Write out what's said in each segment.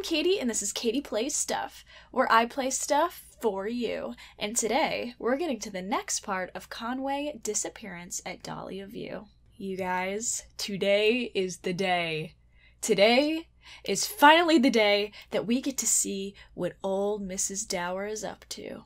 I'm Katie, and this is Katie Plays Stuff, where I play stuff for you. And today, we're getting to the next part of Conway Disappearance at Dahlia View. You guys, today is the day. Today is finally the day that we get to see what old Mrs. Doerr is up to.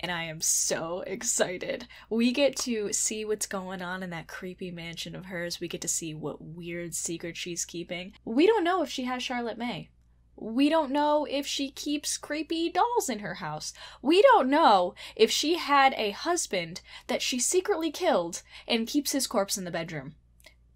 And I am so excited. We get to see what's going on in that creepy mansion of hers. We get to see what weird secret she's keeping. We don't know if she has Charlotte May. We don't know if she keeps creepy dolls in her house. We don't know if she had a husband that she secretly killed and keeps his corpse in the bedroom.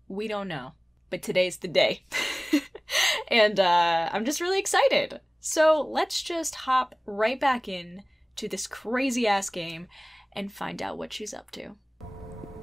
We don't know. But today's the day. and uh, I'm just really excited. So let's just hop right back in to this crazy ass game and find out what she's up to.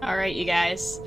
Alright, you guys.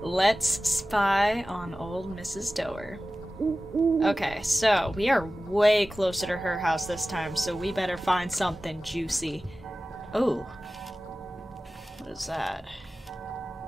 Let's spy on old Mrs. Doerr. Okay, so we are way closer to her house this time, so we better find something juicy. Oh. What is that?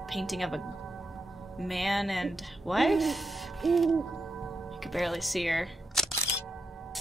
Painting of a man and wife? I could barely see her.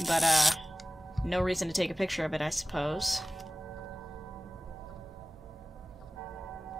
But, uh, no reason to take a picture of it, I suppose.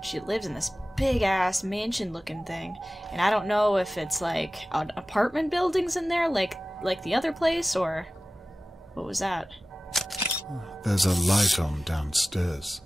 She lives in this big ass mansion looking thing. And I don't know if it's like apartment buildings in there like like the other place or what was that? There's a light on downstairs.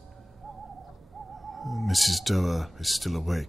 Mrs. Doerr is still awake.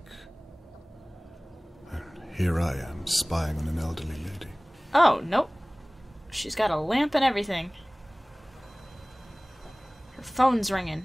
And here I am spying on an elderly lady. Oh, nope. She's got a lamp and everything. Her phone's ringing.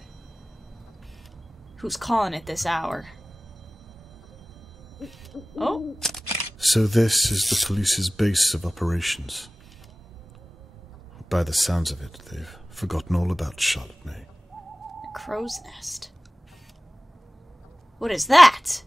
Who's calling at this hour? Oh? So this is the police's base of operations. By the sounds of it, they've forgotten all about Charlotte May. A crow's nest. What is that?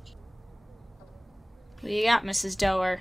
What do you got, Mrs. Doerr?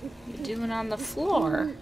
What you doing on the floor?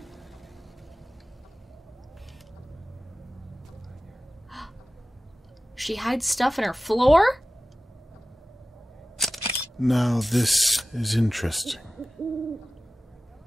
She hides stuff in her floor? Now this is interesting.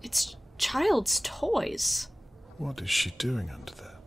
It's child's toys. What is she doing under there?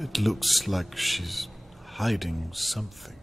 It looks like she's hiding something.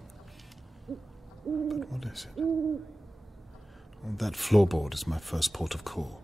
But what is it? Well, that floorboard is my first port of call.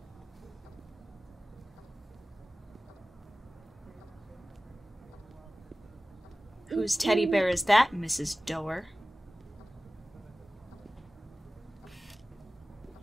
Whose teddy bear is that, Mrs. Doerr?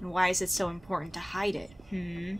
And why is it so important to hide it? Hmm?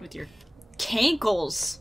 With your cankles.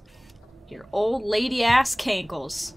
Your old lady ass cankles.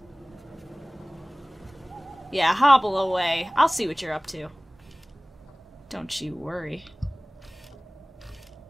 Yeah, hobble away. I'll see what you're up to. Don't you worry.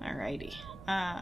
Alrighty. Uh,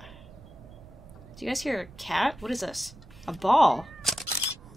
do you guys hear a cat? What is this? A ball.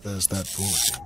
There's that again.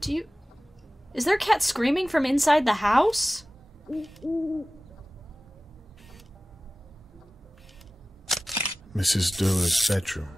Do you... Is there a cat screaming from inside the house? Mrs. Doerr's bedroom.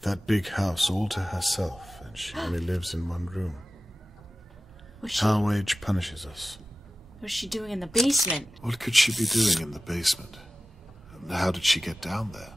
That big house all to herself, and she only lives in one room. What's she, punishes us. what's she doing in the basement? What could she be doing in the basement? And how did she get down there?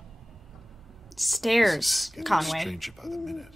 Stairs, Conway. stranger by the minute.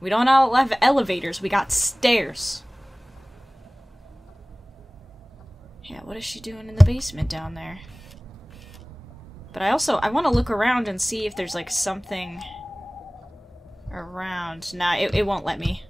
We don't all have elevators, we got stairs. Yeah, what is she doing in the basement down there? But I also, I want to look around and see if there's like something around. Nah, it, it won't let me.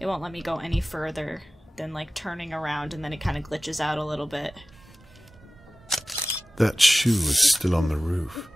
It won't let me go any further than like turning around and then it kind of glitches out a little bit. That shoe is still on the roof.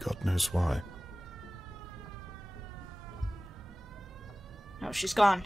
God knows why. Oh, she's gone.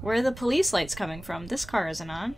Where are the police lights coming from? This car isn't on.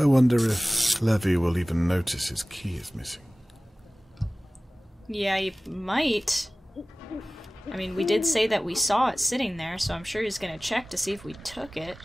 I wonder if Levy will even notice his key is missing. Yeah, he might. I mean, we did say that we saw it sitting there, so I'm sure he's gonna check to see if we took it.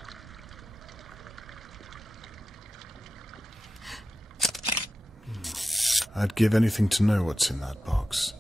Hmm. I'd give anything to know what's in that box.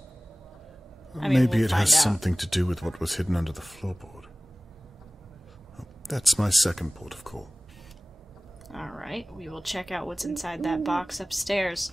I mean, Maybe we'll it has out. something to do with what was hidden under the floorboard. That's my second port of call. Alright, we will check out what's inside that box upstairs.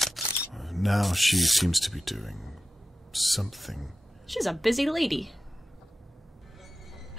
Uh, Now she seems to be doing something. She's a busy lady.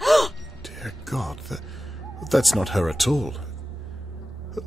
Dear God, that, that's not her at all.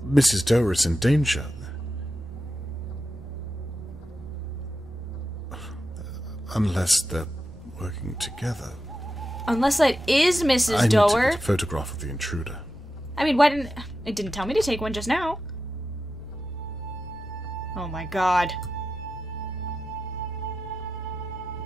Mrs. Doerr is in danger. Unless they're working together. Unless that is Mrs. I need to get a photograph of the intruder. I mean, why didn't... It didn't tell me to take one just now. Oh my god.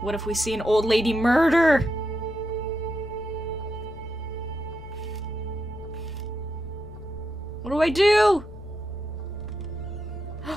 What if we see an old lady murder? What do I do?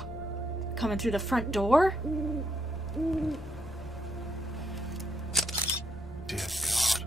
Coming through the front door? Dear God,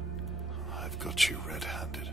I've got you red-handed.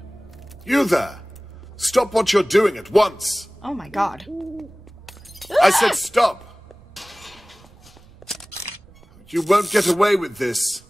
You there! Stop what you're doing at once! Oh my god. I said stop! You won't get away with this.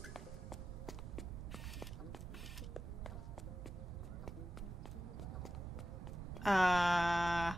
Uh.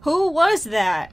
Who was that?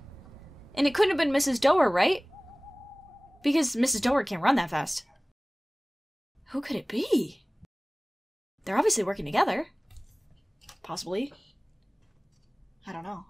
And it couldn't have been Mrs. Doerr, right? Because Mrs. Doerr can't run that fast. Who could it be? They're obviously working together. Possibly. I don't know.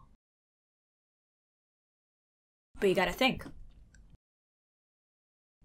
But you gotta think.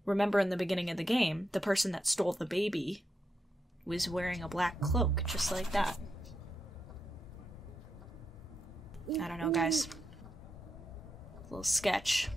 Remember in the beginning of the game, the person that stole the baby was wearing a black cloak, just like that. I don't know, guys. little sketch.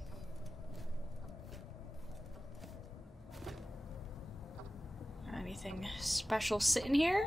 Anything special sitting here?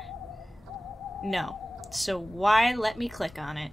No. So why let me click on it?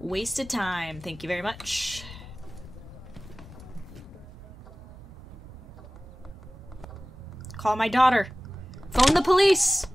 Wasted time. Thank you very much. Call my daughter. Phone the police.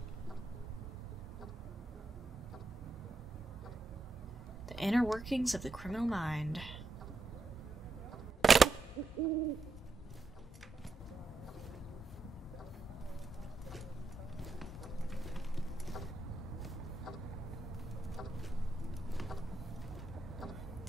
The inner workings of the criminal mind.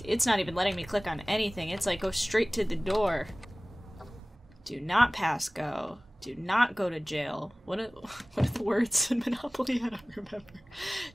It's not even letting me click on anything. It's like go straight to the door. Do not pass go. Do not go to jail. What are, what are the words in Monopoly? I don't remember.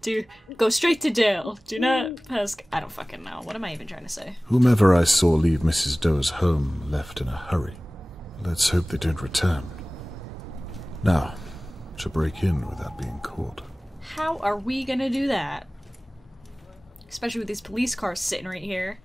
Do go straight to jail. Do not pass. I don't fucking know. What am I even trying to say? Whomever I saw leave Mrs. Doerr's home left in a hurry. Let's hope they don't return. Now, to break in without being caught. How are we gonna do that? Especially with these police cars sitting right here.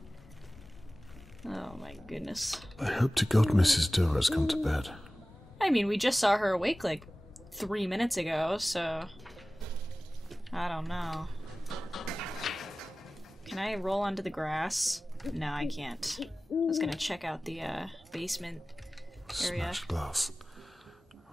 Oh my goodness. I hope to God Mrs. Doerr has gone to bed. I mean, we just saw her awake like three minutes ago, so. I don't know. Can I roll onto the grass? No, I can't. I was gonna check out the uh, basement area. Smashed glass.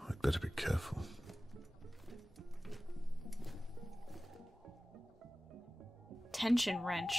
I'd better be careful. Tension wrench.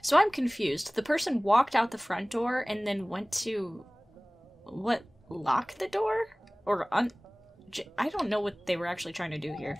So I'm confused. The person walked out the front door and then went to. What? Lock the door? Or un. I don't know what they were actually trying to do here.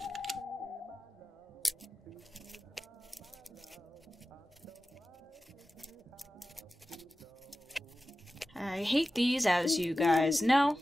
I hate these, as you guys know.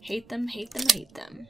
Hate them, hate them, hate them.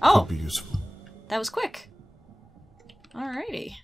Oh, be useful. that was quick. Alrighty.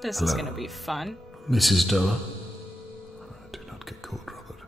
This is gonna be fun. Mrs. Doerr? Do not get caught, Robert.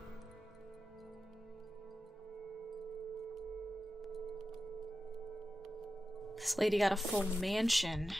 This lady got a full mansion.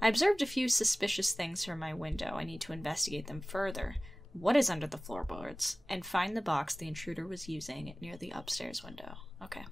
I observed a few suspicious things from my window. I need to investigate them further. What is under the floorboards? And find the box the intruder was using near the upstairs window. Okay.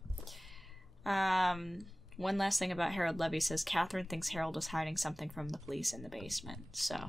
Um, one last thing about Harold Levy says Catherine thinks Harold was hiding something from the police in the basement. So,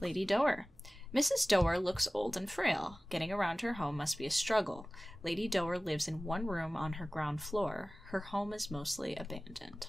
Lady Doerr. Mrs. Doerr looks old and frail. Getting around her home must be a struggle. Lady Doerr lives in one room on her ground floor. Her home is mostly abandoned.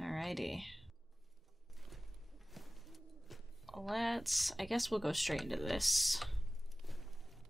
Alrighty. Let's. I guess we'll go straight into this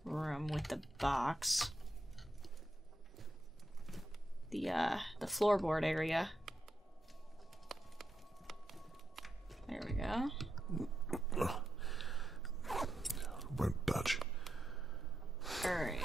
room with the box. The, uh, the floorboard area. There we go. Won't budge. Alright.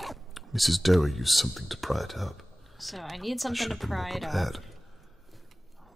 Mrs. Doerr used something to pry it up. So I need something should to have been more pry it up.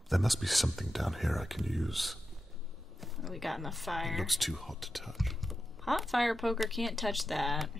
There must be something down here I can use. What do we got in the fire? It looks too hot to touch. Hot fire poker can't touch that.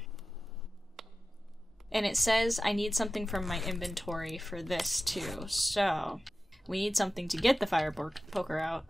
And it says I need something from my inventory for this too. So we need something to get the fire poker out.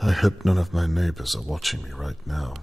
I hope none of my neighbors are watching me right now.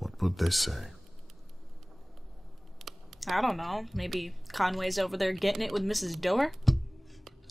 What would they say? I don't know. Maybe Conway's over there getting it with Mrs. Doerr?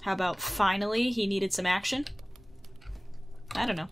How about finally he needed some action? I don't know.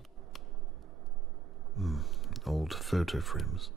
Hmm. Old photo frames.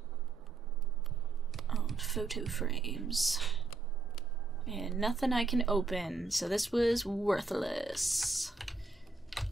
Old photo frames. And nothing I can open, so this was worthless.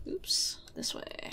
Oops, this way.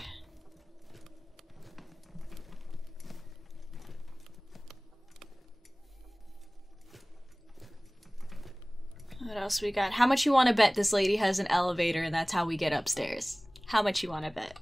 What else we got? How much you want to bet this lady has an elevator and that's how we get upstairs? How much you want to bet?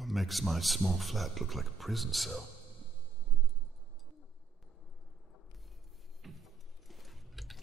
What makes my small flat look like a prison cell?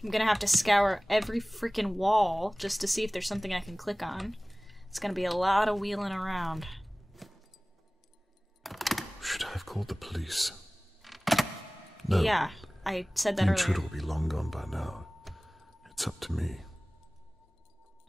I'm gonna have to scour every freaking wall just to see if there's something I can click on. It's gonna be a lot of wheeling around. Should I have called the police? No. Yeah, I said The that intruder earlier. will be long gone by now. It's up to me.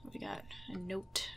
What we got? A note.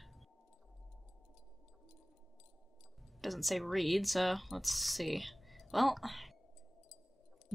Doesn't say read, so let's see. Well,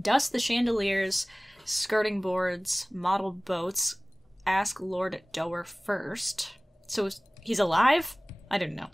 dust the chandeliers, skirting boards, model boats. Ask Lord Doerr first. So he's alive? I didn't know.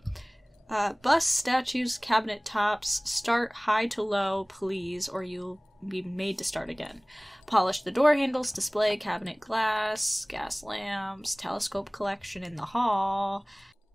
Uh, bust, statues, cabinet tops. Start high to low, please, or you'll be made to start again. Polish the door handles, display cabinet glass, gas lamps, telescope collection in the hall,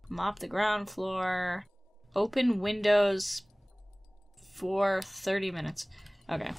mop the ground floor, open windows for 30 minutes. Okay.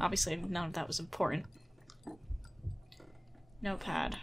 Obviously, none of that was important. Notepad.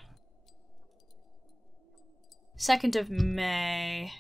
2nd of May.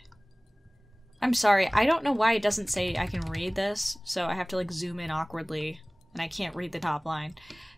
I'm sorry, I don't know why it doesn't say I can read this, so I have to like zoom in awkwardly, and I can't read the top line.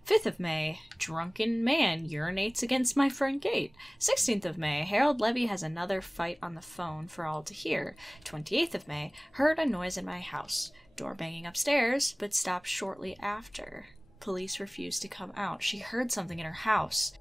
5th of May, drunken man urinates against my front gate. 16th of May, Harold Levy has another fight on the phone for all to hear. 28th of May, heard a noise in my house. Door banging upstairs, but stopped shortly after. Police refused to come out. She heard something in her house.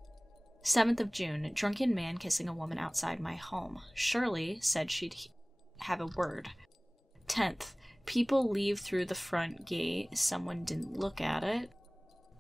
7th of June, drunken man kissing a woman outside my home. Shirley said she'd he- have a word. 10th, people leave through the front gate. Someone didn't look at it.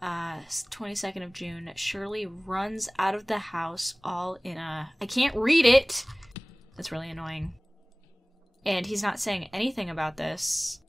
Uh, 22nd of June, Shirley runs out of the house all in a. I can't read it! That's really annoying. And he's not saying anything about this.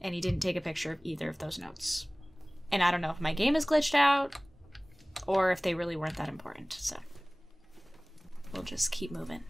And he didn't take a picture of either of those notes. And I don't know if my game is glitched out or if they really weren't that important. So we'll just keep moving.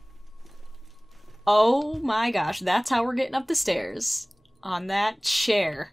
Oh my gosh, that's how we're getting up the stairs. On that chair.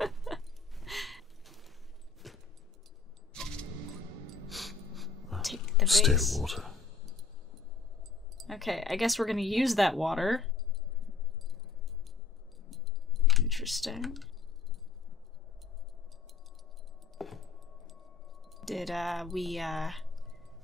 The Still water. Okay, I guess we're gonna use that water. Interesting. Did uh we uh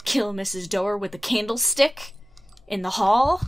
kill Mrs. Doerr with a candlestick in the hall?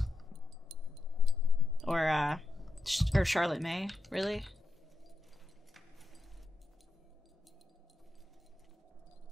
Or uh or Charlotte May, really?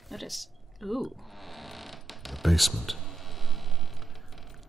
What is Ooh. Basement.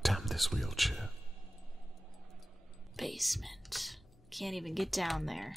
Damn this wheelchair. basement. Can't even get down there.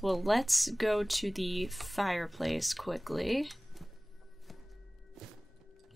Well, let's go to the fireplace quickly.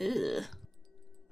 Ugh,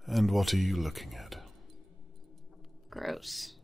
And what are you looking at? gross.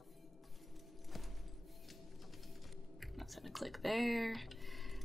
Nothing to click there.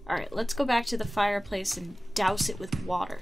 Alright, let's go back to the fireplace and douse it with water.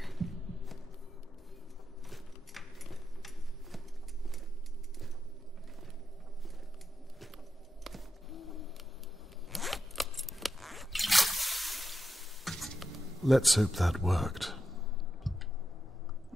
Let's hope that worked.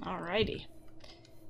Alrighty.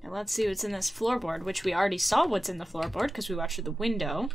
Now let's see what's in this floorboard, which we already saw what's in the floorboard because we watched through the window.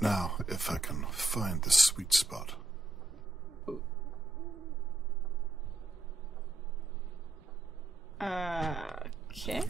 Now, if I can find the sweet spot. Uh, okay.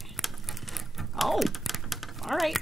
Oh, alright.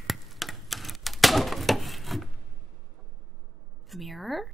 Mirror?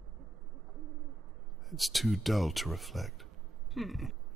It's too dull to reflect.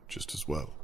Just as well.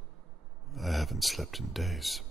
I haven't slept in days.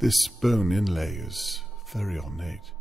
This bone inlay is very ornate.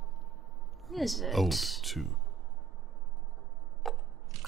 Is it? Oh, old, too.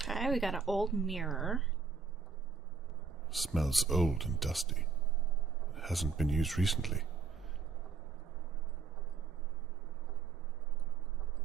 Okay, we got an old mirror. Smells old and dusty. It hasn't been used recently.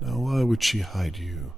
Now, why would she hide you?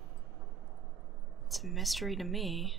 It's a mystery to me.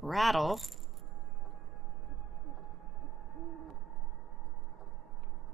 Rattle.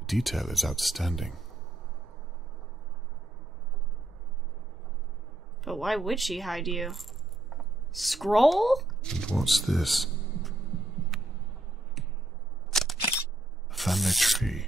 The detail is outstanding. But why would she hide you? Scroll? What's this? A family tree.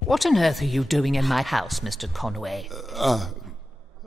What on earth are you doing in my house, Mr. Conway? Ah,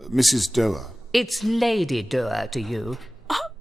Mrs. Doerr. It's Lady Doerr to you.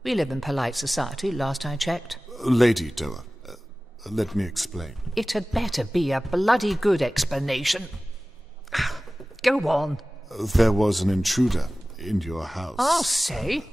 We live in polite society, last I checked. Lady Doerr. Uh, let me explain. It had better be a bloody good explanation. Go on. There was an intruder in your house. I'll say.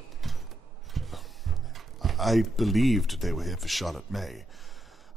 I believed they were here for Charlotte May.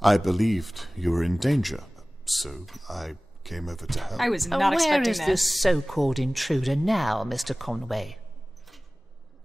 I believed you were in danger, so I came over to help. I was Uh, not Where expecting is that. this so-called intruder now, Mr. Conway?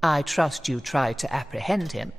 I trust you tried to apprehend him.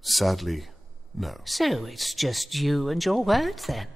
Sadly, no. So it's just you and your word, then?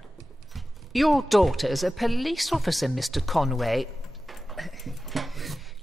Your daughter's a police officer, Mr. Conway.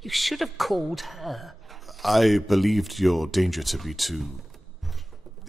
You should have called her. I believed your danger to be too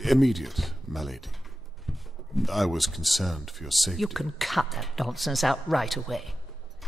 immediate, my lady. I was concerned for your safety. You can cut that nonsense out right away.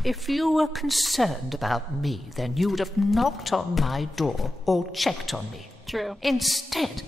If you were concerned about me, then you would have knocked on my door or checked on me. True. Instead,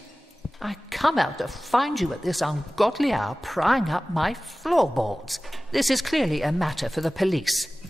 I come out to find you at this ungodly hour prying up my floorboards. This is clearly a matter for the police.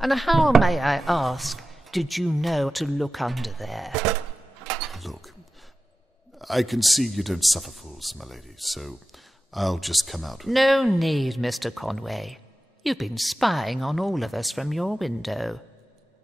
And how, may I ask, did you know to look under there? Look, I can see you don't suffer fools, my lady, so I'll just come out. No need, Mr. Conway. You've been spying on all of us from your window.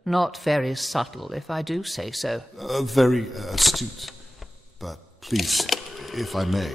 Not very subtle, if I do say so. Uh, very uh, astute. But please, if I may,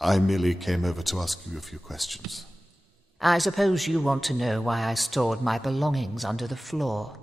I merely came over to ask you a few questions. I suppose you want to know why I stored my belongings under the floor.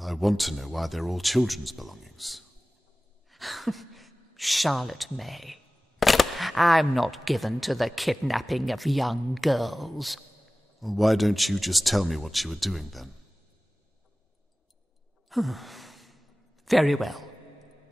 I want to know why they're all children's belongings. Charlotte May. I'm not given to the kidnapping of young girls. Why don't you just tell me what you were doing then? Very well.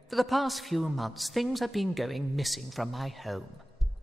For the past few months, things have been going missing from my home.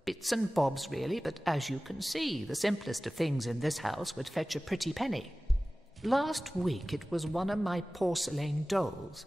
Bits and bobs, really, but as you can see, the simplest of things in this house would fetch a pretty penny. Last week it was one of my porcelain dolls.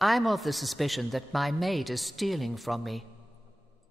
I'm of the suspicion that my maid is stealing from me.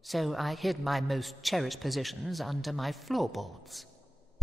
So I hid my most cherished possessions under my floorboards.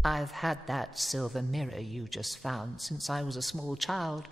I've had that silver mirror you just found since I was a small child.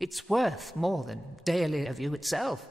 It's worth more than Dahlia View itself.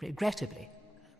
Regrettably,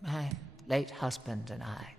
my late husband and I,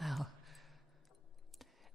well,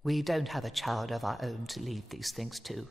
we don't have a child of our own to leave these things to.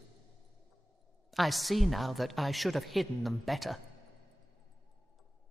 I see now that I should have hidden them better.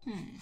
Hmm.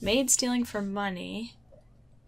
Maid stealing for money,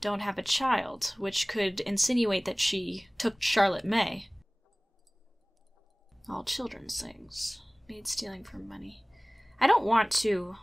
don't have a child, which could insinuate that she took Charlotte May. All children's things. Maid stealing for money. I don't want to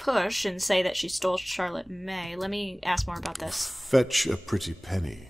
push and say that she stole Charlotte May. Let me ask more about this. Fetch a pretty penny.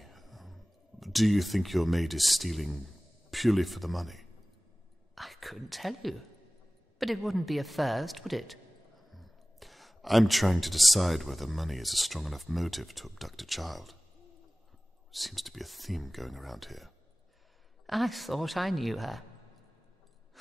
Do you think your maid is stealing purely for the money? I couldn't tell you. But it wouldn't be a first, would it? I'm trying to decide whether money is a strong enough motive to abduct a child. Seems to be a theme going around here. I thought I knew her.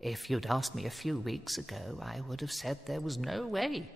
if you'd asked me a few weeks ago, I would have said there was no way.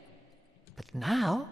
But now.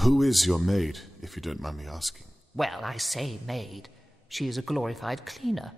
Who is your maid, if you don't mind me asking? Well, I say maid. She is a glorified cleaner.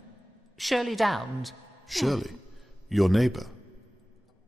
Shirley Downs. Shirley? Your neighbour?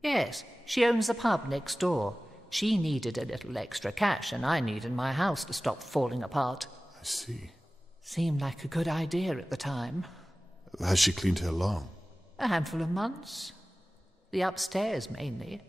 Yes, she owns the pub next door. She needed a little extra cash, and I needed my house to stop falling apart. I see. Seemed like a good idea at the time. Has she cleaned here long? A handful of months. The upstairs, mainly.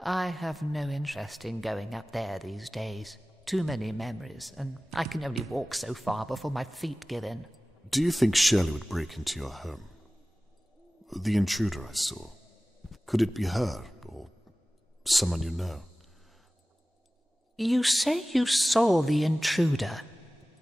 I have no interest in going up there these days. Too many memories, and I can only walk so far before my feet give in. Do you think Shirley would break into your home? The intruder I saw. Could it be her, or someone you know? You say you saw the intruder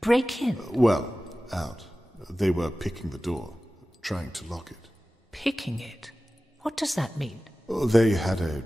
break in? Well, out. They were picking the door, trying to lock it. Picking it? What does that mean? They had a.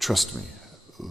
Trust me,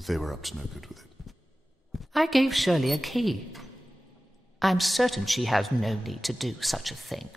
they were up to no good with it. I gave Shirley a key. I'm certain she has no need to do such a thing.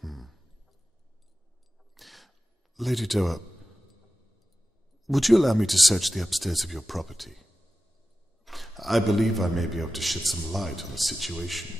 Hmm. Lady Doerr, would you allow me to search the upstairs of your property? I believe I may be able to shed some light on the situation,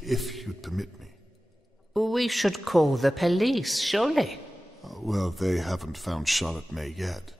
if you'd permit me. We should call the police, surely. Well, they haven't found Charlotte May yet,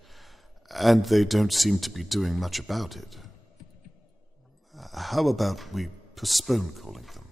and they don't seem to be doing much about it. How about we postpone calling them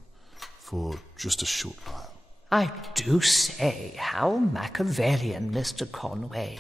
for just a short while? I do say, how Machiavellian, Mr. Conway.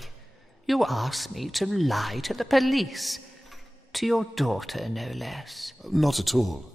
You ask me to lie to the police. To your daughter, no less. Not at all.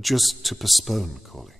Just to postpone calling,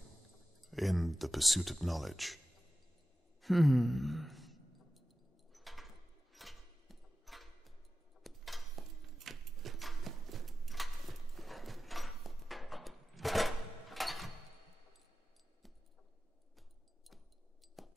in the pursuit of knowledge. Hmm.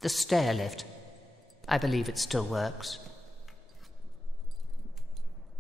The stair lift. I believe it still works.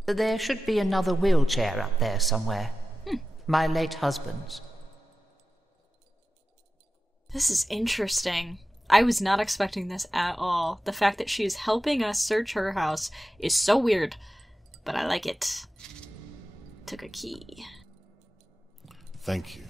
There should be another wheelchair up there somewhere. Hmm. My late husband's. This is interesting. I was not expecting this at all. The fact that she is helping us search her house is so weird, but I like it. Took a key. Thank you.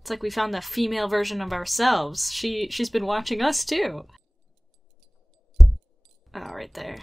It's like we found the female version of ourselves. She she's been watching us too. Oh, right there.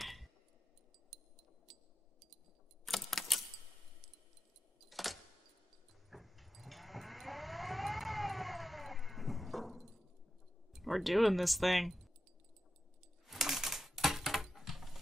We're doing this thing.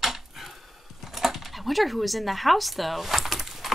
I wonder who was in the house though.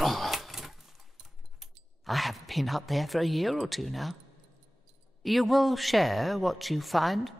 I haven't been up there for a year or two now. You will share what you find?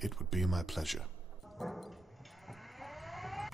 It would be my pleasure.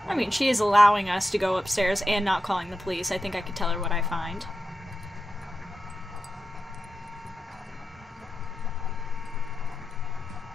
I mean, she is allowing us to go upstairs and not calling the police. I think I could tell her what I find.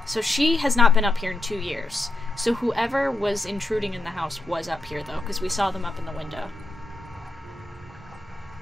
So she has not been up here in two years. So whoever was intruding in the house was up here, though, because we saw them up in the window.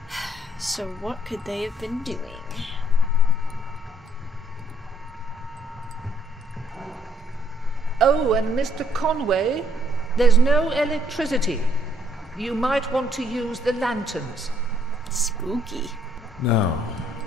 So what could they have been doing? Oh, and Mr. Conway, there's no electricity. You might want to use the lanterns. Spooky. Now,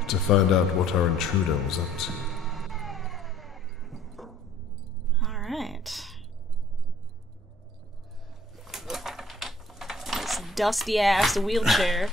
to find out what our intruder was up to. Alright. This dusty ass wheelchair.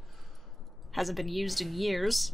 Hasn't been used in years.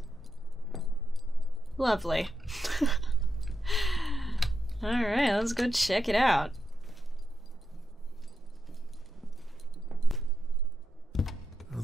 Lovely. Alright, let's go check it out.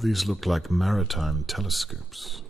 These look like maritime telescopes.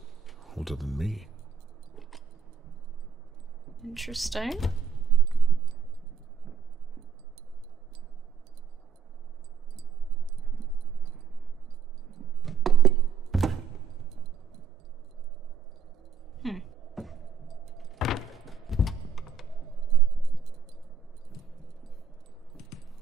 Older than me. Interesting. Hmm.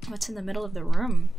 What's in the middle of the room?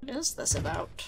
What is this about?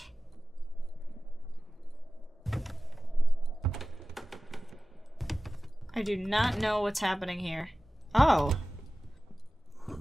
I do not know what's happening here. Oh,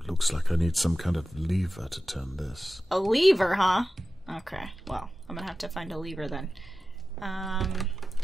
Looks like I need some kind of lever to turn this. a lever, huh? Okay, well, I'm gonna have to find a lever then. Um,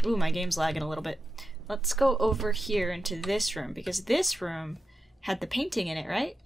ooh, my game's lagging a little bit. Let's go over here into this room, because this room had the painting in it, right?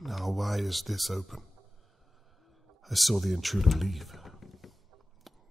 Now, why is this open? I saw the intruder leave.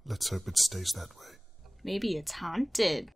Let's hope it stays that way. Maybe it's haunted.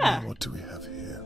Ah, what do we have here?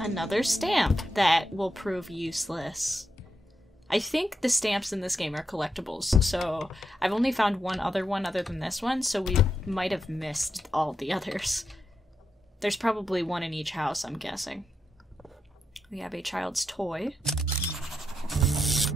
another stamp that will prove useless. I think the stamps in this game are collectibles, so I've only found one other one other than this one, so we might have missed all the others. There's probably one in each house, I'm guessing. We have a child's toy.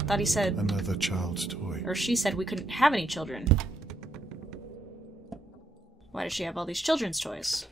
Thought he said, Another child's toy. or she said we couldn't have any children. Why does she have all these children's toys?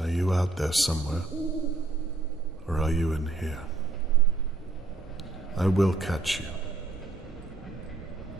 Are you out there somewhere? Or are you in here? I will catch you.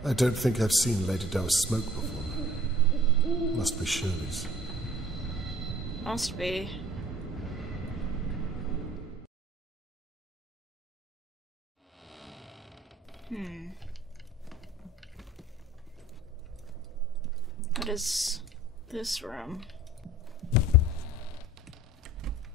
I don't think I've seen Lady Doerr's smoke before. Must be Shirley's. Must be. Hmm. What is this room?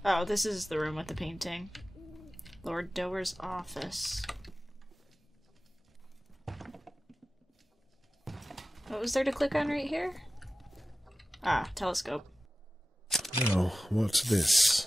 Oh, this is the room with the painting. Lord Doerr's office. What was there to click on right here? Ah, telescope. Oh, what's this?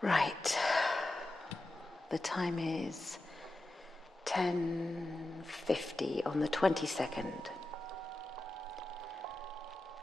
Right. The time is 10:50 on the 22nd.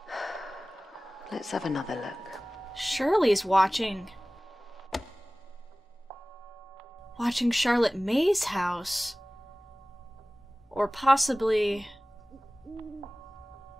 Let's have another look. Shirley's watching. Watching Charlotte May's house. Or possibly.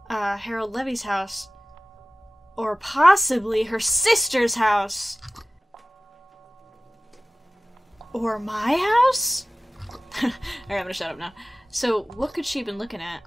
Uh, Harold Levy's house. Or possibly her sister's house. Or my house? Alright, I'm gonna shut up now. So, what could she have been looking at?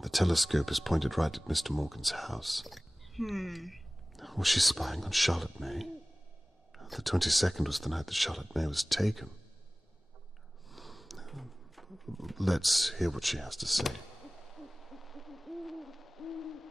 The telescope is pointed right at Mr. Morgan's house. Hmm. Was she spying on Charlotte May? The 22nd was the night that Charlotte May was taken. Let's hear what she has to say.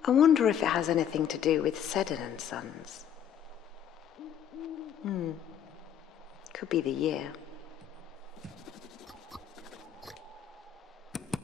I wonder if it has anything to do with Seddon and Sons. Hmm. Could be the year.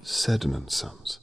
Seddon and Sons.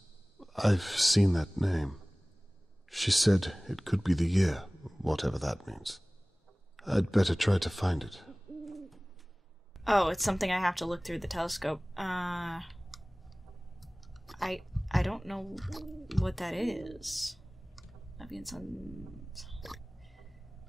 I've seen that name. She said it could be the year, whatever that means. I'd better try to find it. Oh, it's something I have to look through the telescope. Uh I I don't know what that is. Levy and Sons.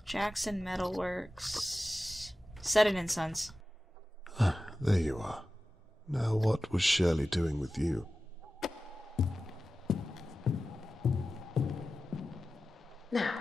Jackson Metalworks. Seddon and Sons. Ah, there you are. Now, what was Shirley doing with you? Now,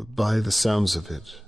By the sounds of it,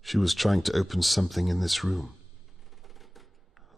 she was trying to open something in this room.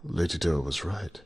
Lady Doerr was right.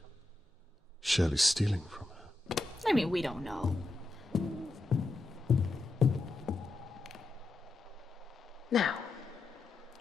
Shirley's stealing from her. I mean, we don't know. Now,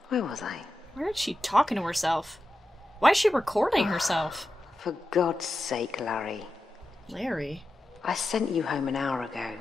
where was I? Where is she talking to herself? Why is she recording herself? For God's sake, Larry. Larry. I sent you home an hour ago.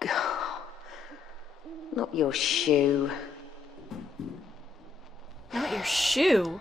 God. Not your shoe. Not your shoe.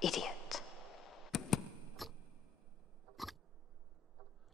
Idiot.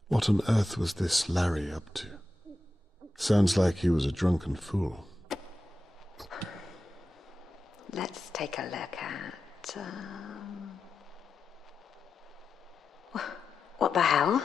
What on earth was this Larry up to? Sounds like he was a drunken fool. Let's take a look at. Um... What the hell?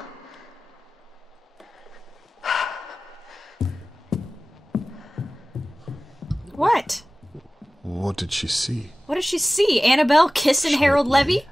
What? What did she see? What does she see? Annabelle kissing Harold Levy?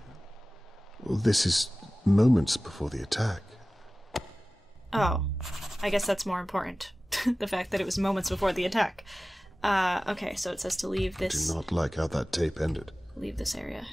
Well, this is moments before the attack. Oh, I guess that's more important. the fact that it was moments before the attack. Uh, okay, so it says to leave this. I Do not like how that tape ended. leave this area.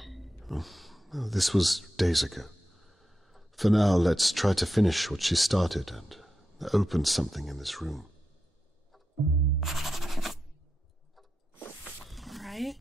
Oh, This was days ago. For now, let's try to finish what she started and open something in this room.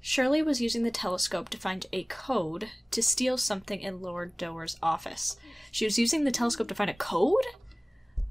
Shirley was using the telescope to find a code to steal something in Lord Doerr's office. She was using the telescope to find a code?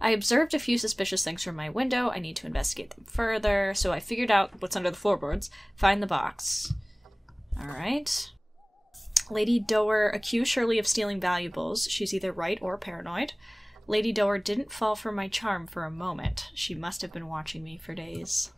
I observed a few suspicious things from my window. I need to investigate them further. So I figured out what's under the floorboards. Find the box. Alright. Lady Doerr accused Shirley of stealing valuables. She's either right or paranoid. Lady Doerr didn't fall for my charm for a moment. She must have been watching me for days.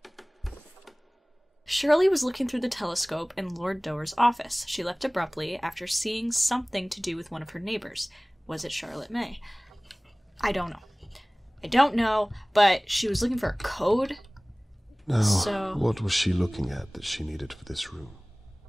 Shirley was looking through the telescope in Lord Doerr's office. She left abruptly after seeing something to do with one of her neighbors. Was it Charlotte May? I don't know. I don't know, but she was looking for a code Now, So- what was she looking at that she needed for this room?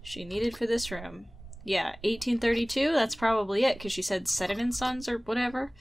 she needed for this room. Yeah, 1832, that's probably it, because she said set it in Sons or whatever.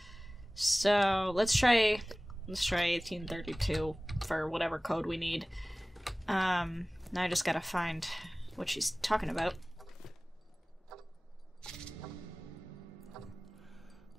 So let's try let's try 1832 for whatever code we need. Um now I just gotta find what she's talking about.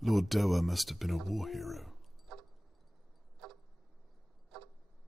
Lord Doerr must have been a war hero.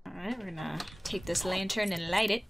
Alright, we're gonna take this lantern and light it.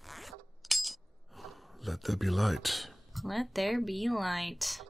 Let there be light. Let there be light.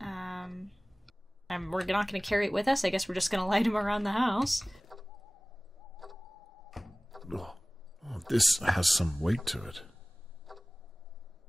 Um, and we're not gonna carry it with us. I guess we're just gonna light him around the house. Oh, oh, this has some weight to it.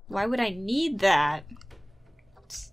Why would I need that? It's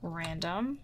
random.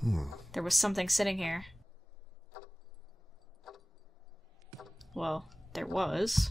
Hmm. There was something sitting here. Well, there was.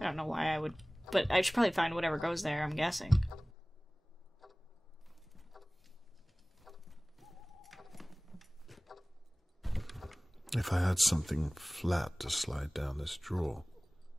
I don't know why I would, but I should probably find whatever goes there, I'm guessing. If I had something flat to slide down this drawer.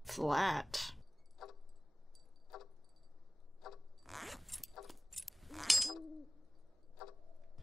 Flat.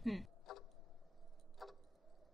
Hmm.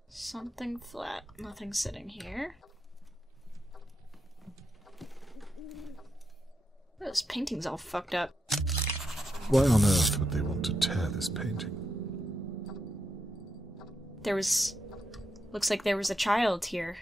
Something flat. Nothing sitting here. This painting's all fucked up. Why on earth would they want to tear this painting? There was. Looks like there was a child here.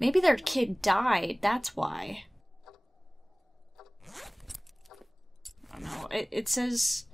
Maybe their kid died, that's why. I don't know. It, it says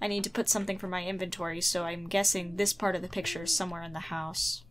I need to put something for my inventory, so I'm guessing this part of the picture is somewhere in the house.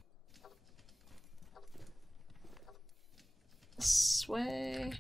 This way.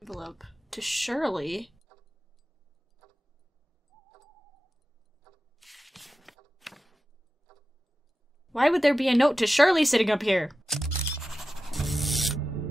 Envelope to Shirley. Why would there be a note to Shirley sitting up here?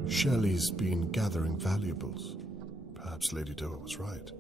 Shirley's been gathering valuables. Perhaps Lady Doerr was right.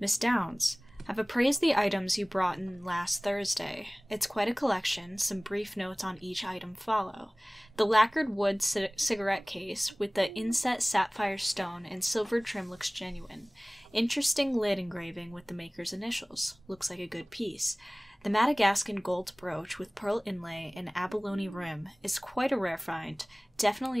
Miss Downs, I've appraised the items you brought in last Thursday. It's quite a collection. Some brief notes on each item follow. The lacquered wood ci- cigarette case with the inset sapphire stone and silver trim looks genuine. Interesting lid engraving with the maker's initials. Looks like a good piece. The Madagascan gold brooch with pearl inlay and abalone rim is quite a rare find, definitely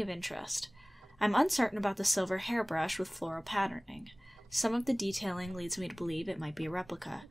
of interest. I'm uncertain about the silver hairbrush with floral patterning. Some of the detailing leads me to believe it might be a replica.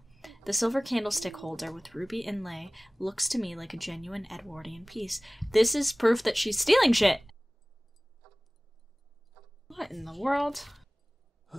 The silver candlestick holder with ruby inlay looks to me like a genuine Edwardian piece. This is proof that she's stealing shit! What in the world?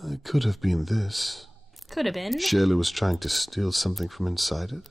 It could have been this. Could have been. Shirley was trying to steal something from inside it.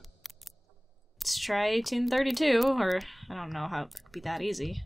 Let's try 1832, or I don't know how it could be that easy.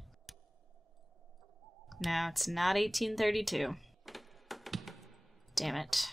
No, it's not 1832. Damn it.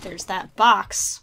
There's that box.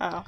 Oh.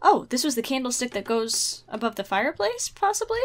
Oh, this was the candlestick that goes above the fireplace, possibly?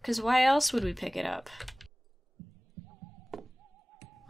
Because why else would we pick it up?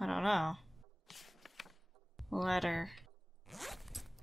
I don't know. Letter.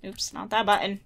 Oops, not that button.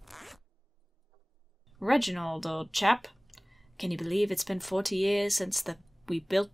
Reginald, old chap. Can you believe it's been 40 years since the we built...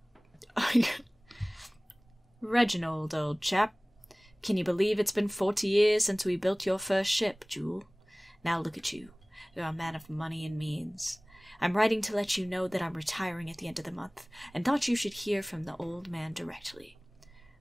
Reginald, old chap. Can you believe it's been 40 years since we built your first ship, Jewel? Now look at you. You're a man of money and means. I'm writing to let you know that I'm retiring at the end of the month, and thought you should hear from the old man directly.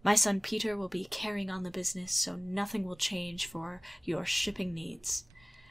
My son Peter will be carrying on the business, so nothing will change for your shipping needs.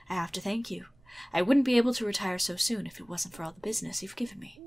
I have to thank you. I wouldn't be able to retire so soon if it wasn't for all the business you've given me.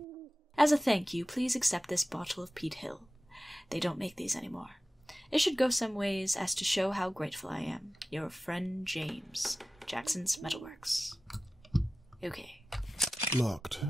As a thank you, please accept this bottle of Peat Hill. They don't make these anymore. It should go some ways as to show how grateful I am. Your friend James, Jackson's Metalworks. Okay. Locked.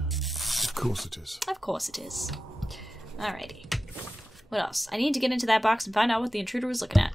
Of course it is. Of course it is. Alrighty. What else? I need to get into that box and find out what the intruder was looking at.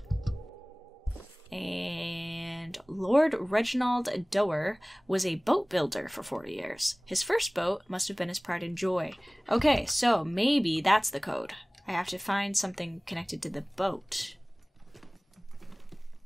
And Lord Reginald Doerr was a boat builder for 40 years. His first boat must have been his pride and joy. Okay, so maybe that's the code. I have to find something connected to the boat.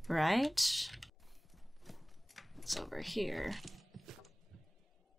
Right? It's over here.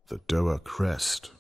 The Doerr crest.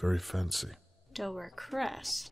Very fancy. Dover Crest.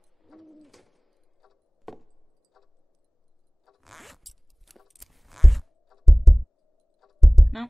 No.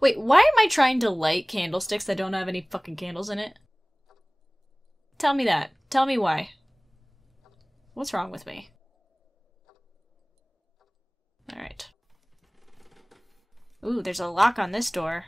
Wait, why am I trying to light candlesticks that don't have any fucking candles in it? Tell me that. Tell me why. What's wrong with me? Alright. Ooh, there's a lock on this door.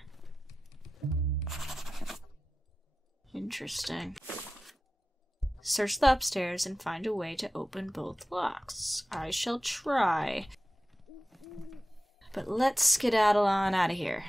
Interesting. Search the upstairs and find a way to open both locks. I shall try. But let's skedaddle on out of here.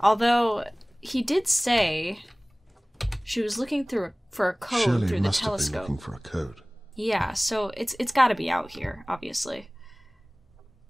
Although, he did say she was looking through a, for a code Shirley through the must have been telescope. looking for a code. Yeah, so it's it's got to be out here, obviously.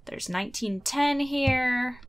There's 1910 here.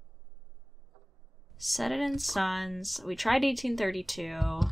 Set it in Suns. We tried 1832.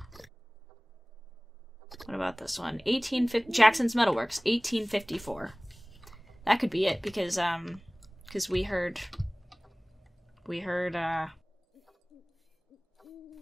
What about this one? 1850 Jackson's Metalworks, 1854. That could be it because um because we heard we heard uh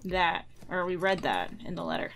that or we read that in the letter.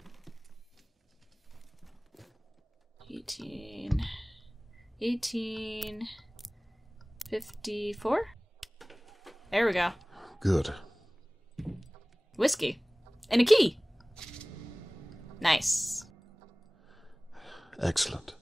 18 1854 There we go. Good. Whiskey. And a key. Nice. Excellent.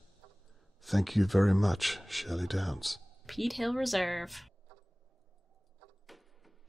Thank you very much, Shirley Downs. Pete Hill Reserve.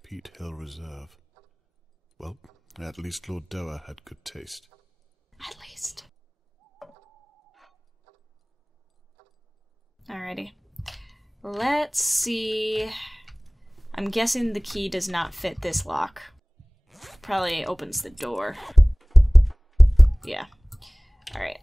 Pete Hill Reserve. Well, at least Lord Doerr had good taste. At least. Alrighty. Let's see. I'm guessing the key does not fit this lock. Probably opens the door. Yeah. Alright.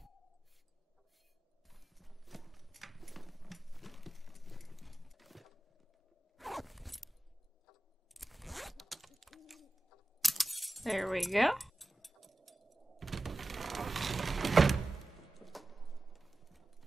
There we go.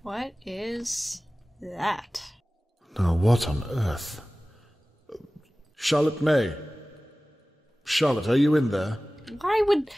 What is that? Now, what on earth? Charlotte May. Charlotte, are you in there? Why would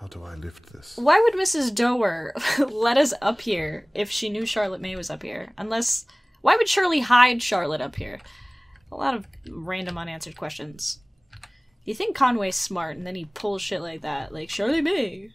How do I lift this? why would Mrs. Doerr let us up here if she knew Charlotte May was up here? Unless why would Shirley hide Charlotte up here? A lot of random unanswered questions. You think Conway's smart, and then he pulls shit like that. Like, Charlie May.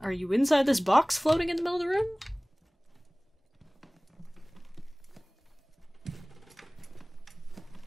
Are you inside this box floating in the middle of the room?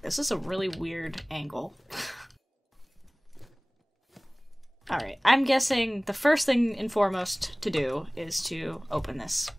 This is a really weird angle. Alright, I'm guessing the first thing and foremost to do is to open this.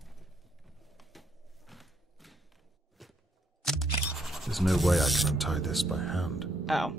There's no way I can untie this by hand. Oh.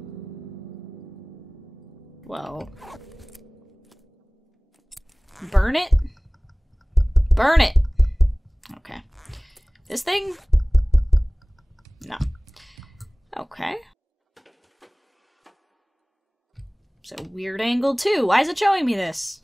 Well. Burn it? Burn it! Okay. This thing? No. Okay. It's a weird angle too. Why is it showing me this?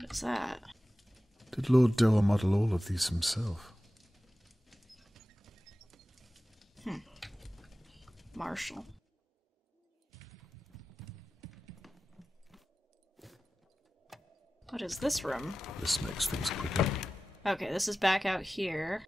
What is that? Did Lord Doerr model all of these himself? Marshall. What is this room? This makes things quicker. Okay, this is back out here.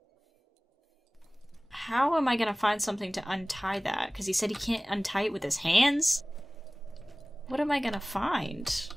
How am I gonna find something to untie that? Because he said he can't untie it with his hands? What am I gonna find?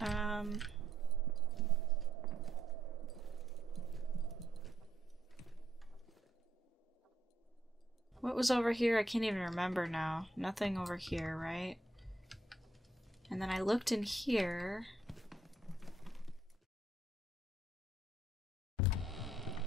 Um... What was over here? I can't even remember now. Nothing over here, right? And then I looked in here.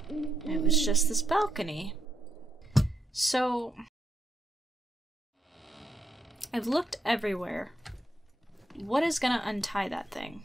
It was just this balcony. So... I've looked everywhere. What is gonna untie that thing?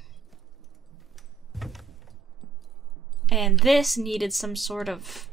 And this needed some sort of...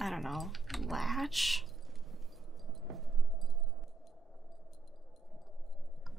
I don't know, latch?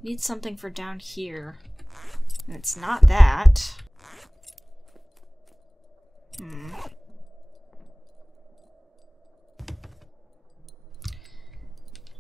Need something for down here. And it's not that. Hmm.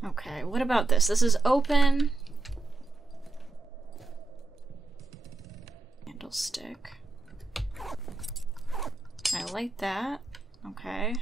Okay, what about this? This is open. Candlestick. I light that. Okay.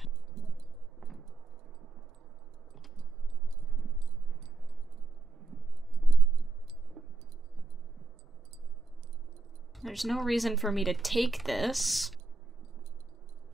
There's no reason for me to take this.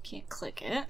Can't click it.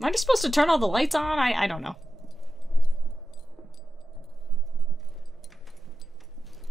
Am I just supposed to turn all the lights on? I, I don't know.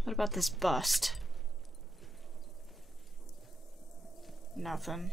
What about this bust? Nothing.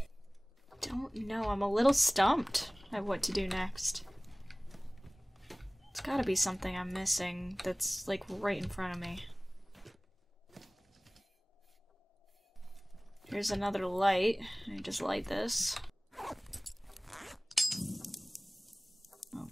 Don't know. I'm a little stumped at what to do next. It's gotta be something I'm missing that's like right in front of me. Here's another light. I just light this.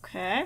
Okay.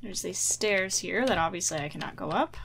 There's these stairs here that obviously I cannot go up.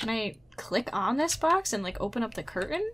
Can I click on this box and like open up the curtain?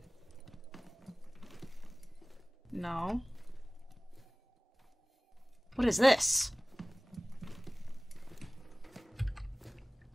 No. What is this?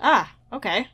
Ah, okay.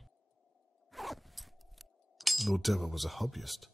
Lord Doerr was a hobbyist.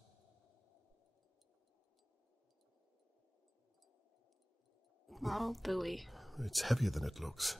Model buoy. It's heavier than it looks.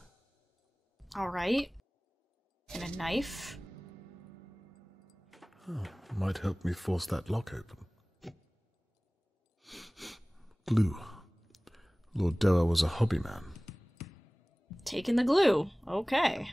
Alright. And a knife. Oh, might help me force that lock open. Glue. Lord Doerr was a hobby man. Taking the glue. Okay.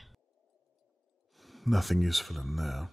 Nothing useful in there.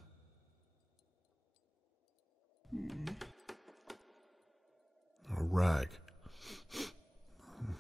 Hmm. A rag.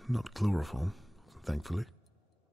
Not chloroform, thankfully.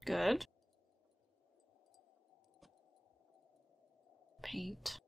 Good. Paint.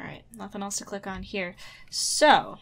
Alright, nothing else to click on here. So,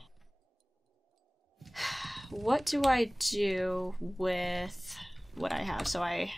what do I do with what I have? So I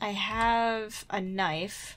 I have a knife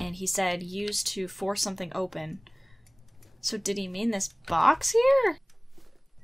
and he said use to force something open. So did he mean this box here?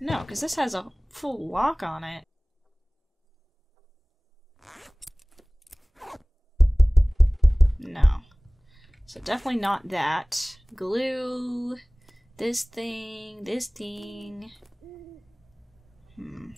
No, because this has a full lock on it. No. So definitely not that. Glue, this thing, this thing. Hmm.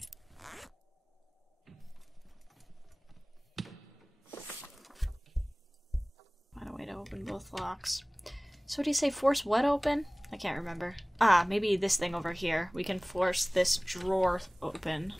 Find a way to open both locks. So what do you say, force what open? I can't remember. Ah, maybe this thing over here. We can force this drawer open.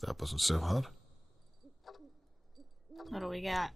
That wasn't so hard. What do we got?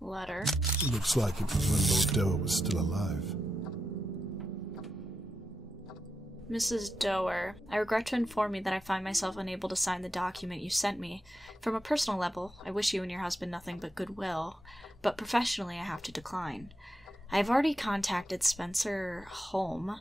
Letter. Looks like it was when Lord Doerr was still alive. Mrs. Doerr, I regret to inform you that I find myself unable to sign the document you sent me. From a personal level, I wish you and your husband nothing but goodwill, but professionally I have to decline. I have already contacted Spencer Holm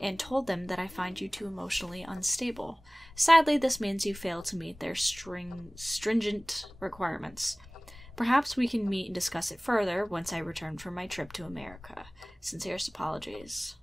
and told them that I find you too emotionally unstable. Sadly, this means you fail to meet their string stringent requirements. Perhaps we can meet and discuss it further once I return from my trip to America. Sincerest apologies.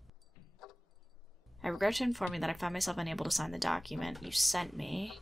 I regret to inform you that I found myself unable to sign the document you sent me.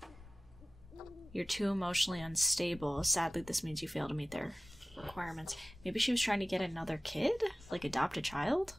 You're too emotionally unstable. Sadly, this means you fail to meet their requirements. Maybe she was trying to get another kid? Like adopt a child?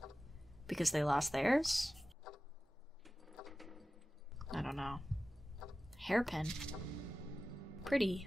Because they lost theirs? I don't know. Hairpin. Pretty.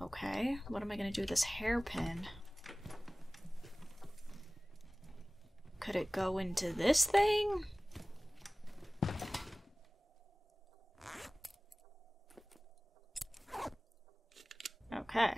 Okay, what am I gonna do with this hairpin? Could it go into this thing? Okay.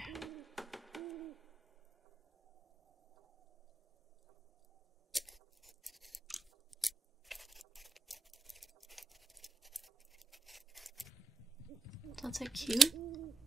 Let's say Q?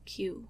Q.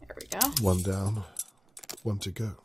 There we go. One down, one to go.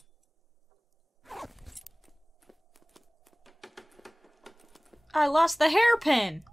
I lost the hairpin!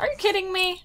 Are you kidding me?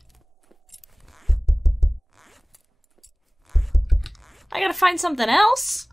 I gotta find something else?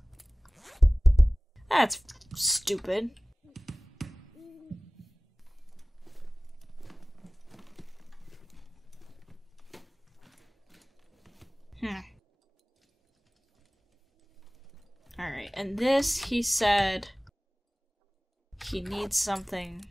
That's stupid. Hmm. Alright, and this, he said he needs something.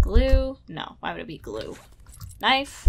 Glue? No, why would it be glue? Knife?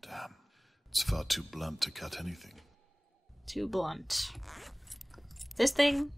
Damn. It's far too blunt to cut anything. Too blunt. This thing?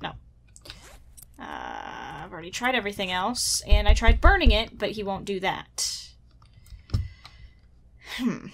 No. Uh, I've already tried everything else, and I tried burning it, but he won't do that. Hmm.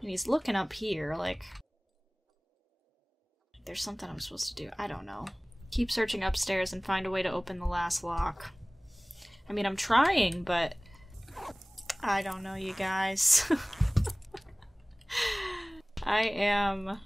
And he's looking up here, like... There's something I'm supposed to do. I don't know. Keep searching upstairs and find a way to open the last lock. I mean, I'm trying, but... I don't know, you guys. I am...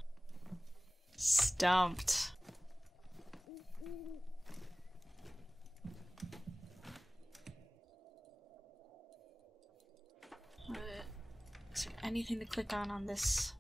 stumped. Anything to click on on this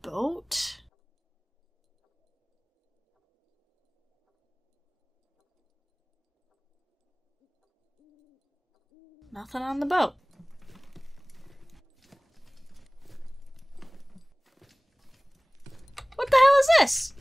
boat? Nothing on the boat. What the hell is this?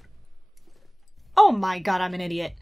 Oh my god, I'm an idiot.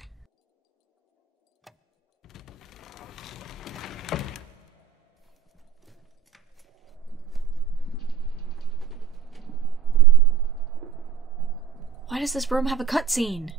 Why does this room have a cutscene?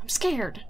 I'm scared.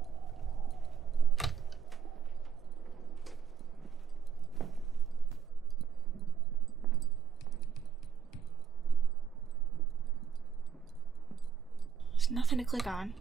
There's nothing to click on.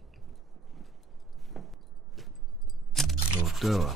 Lord Doerr.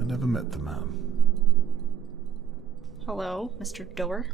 I never met the man. Hello, Mr. Doerr.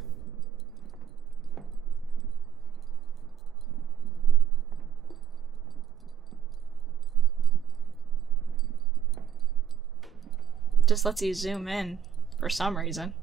Just lets you zoom in for some reason.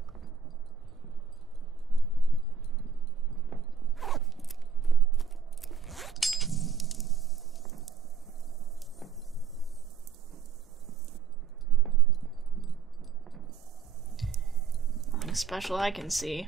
Nothing special I can see.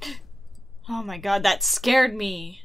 Oh my god, that scared me.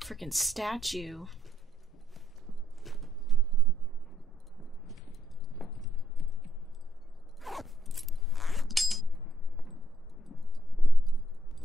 Freaking statue.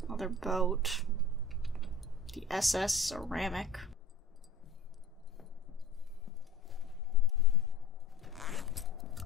Another boat. The SS Ceramic.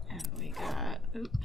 And we got. Oop.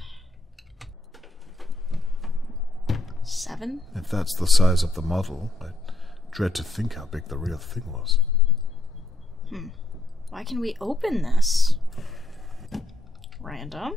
Seven? If that's the size of the model, I dread to think how big the real thing was. Hmm. Why can we open this? Random.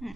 Hmm.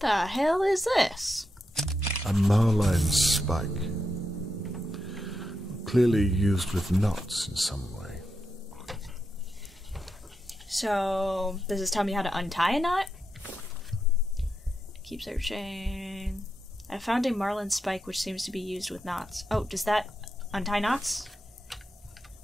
The hell is this? A marline spike. Clearly used with knots in some way. So, does this tell me how to untie a knot? Keep searching. I found a marlin spike which seems to be used with knots. Oh, does that untie knots?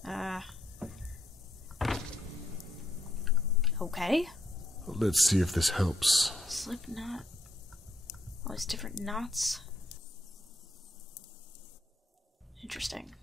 Uh. Okay. Let's see if this helps. Slip knot. All these different knots. Interesting.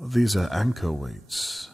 These are anchor weights.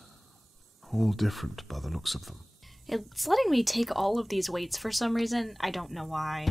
All different by the looks of them. It's letting me take all of these weights for some reason. I don't know why.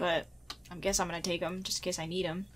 But I guess I'm gonna take them just in case I need them.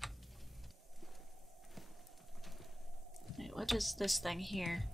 Wait, what is this thing here?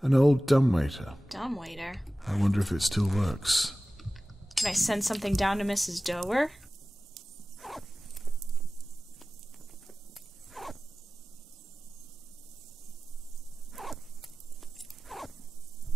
An old dumbwaiter. Dumbwaiter. I wonder if it still works. Can I send something down to Mrs. Doerr?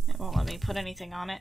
It won't let me put anything on it.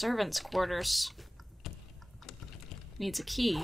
Servants' quarters. Needs a key.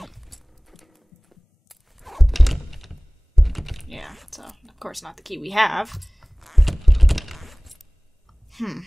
Yeah, so of course not the key we have. Hmm.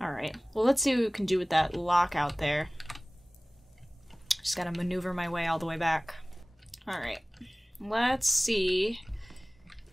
Alright, well let's see what we can do with that lock out there. Just gotta maneuver my way all the way back. Alright, let's see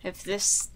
if this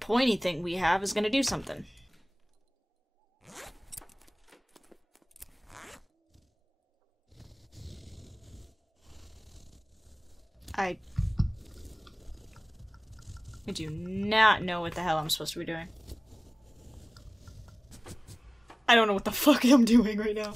pointy thing we have is gonna do something. I... I do not know what the hell I'm supposed to be doing. I don't know what the fuck I'm doing right now.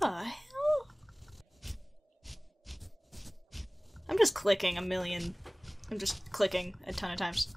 The hell? I'm just clicking a million. I'm just clicking a ton of times.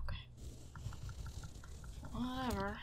Okay. Whatever.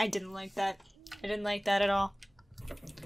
I didn't like that. I didn't like that at all.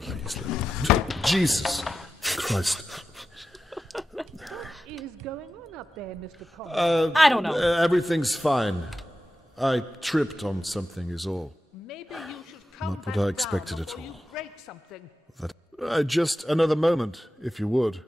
Please let me. Jesus Christ. What is going on up there, Mr. Conway? Uh, I don't know. uh, everything's fine. I tripped on something, is all. Maybe you should come Not what back I expected at all. Break something. That, uh, just another moment, if you would.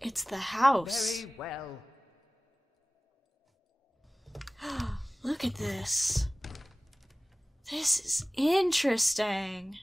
It's the house. Very well. Look at this. This is interesting.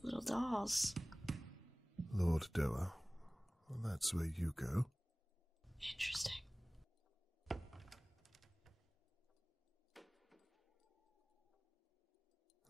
The little dolls. Lord Doerr. well, that's where you go. Interesting.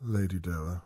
Lady Doerr,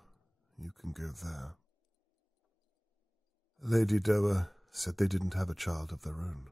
you can go there. Lady Doerr said they didn't have a child of their own.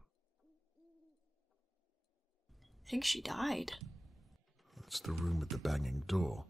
I think she died. The room with the banging door.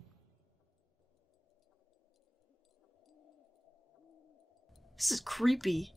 This is creepy.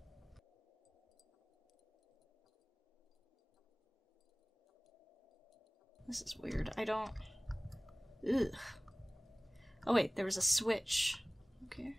This is weird. I don't. Ugh. Oh, wait, there was a switch. Okay.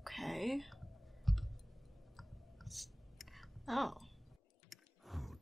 Okay. Oh.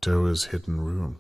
Doerr's hidden room.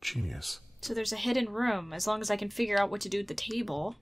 Genius. So there's a hidden room, as long as I can figure out what to do with the table.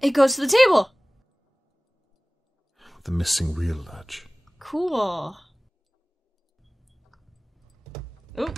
it goes to the table! The missing wheel latch. Cool. Oh.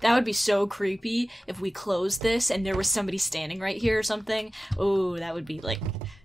That would be so creepy if we closed this and there was somebody standing right here or something. Oh, that would be like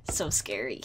so scary.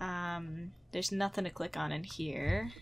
Um, there's nothing to click on in here.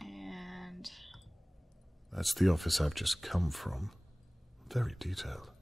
And That's the office I've just come from. Very detailed.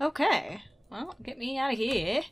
Okay. Well, get me out of here.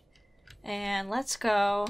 And let's go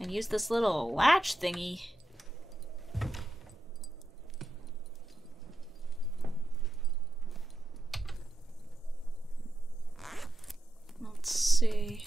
and use this little latch thingy. Let's see.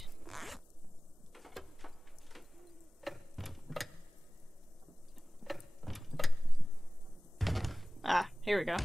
Ah, here we go.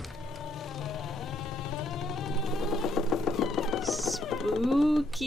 Spooky.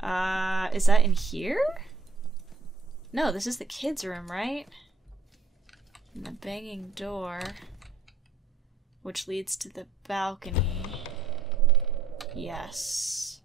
Uh, is that in here? No, this is the kids' room, right? And the banging door, which leads to the balcony. Yes.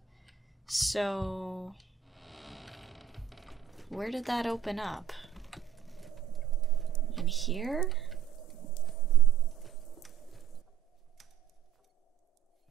So, where did that open up? In here?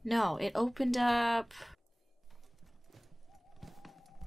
No, it opened up.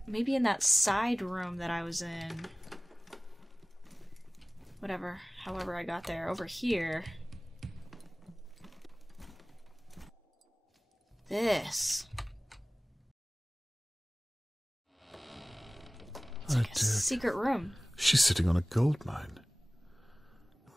Maybe in that side room that I was in. Whatever, however I got there. Over here. This. It's like Oh, a secret room. She's sitting on a gold mine.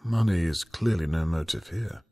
Money is clearly no motive here.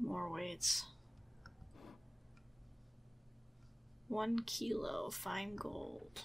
More weights. One kilo fine gold.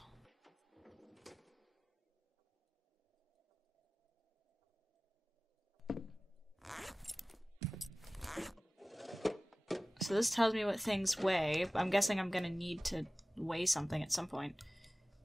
So this tells me what things weigh. I'm guessing I'm gonna need to weigh something at some point.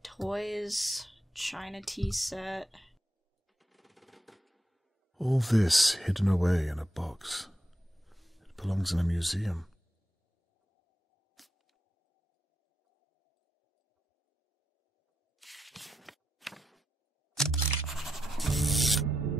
Toys, China tea set. All this hidden away in a box. It belongs in a museum.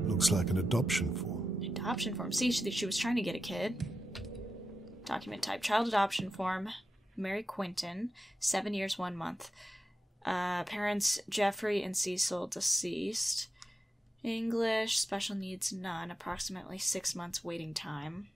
Looks like an adoption form. Adoption form. See, she, she was trying to get a kid. Document type child adoption form. Mary Quinton, seven years, one month. Uh, parents Jeffrey and Cecil deceased. English, special needs none, approximately six months waiting time.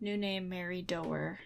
New name Mary Doerr.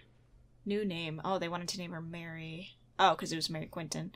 New name. Oh, they wanted to name her Mary. Oh, because it was Mary Quinton.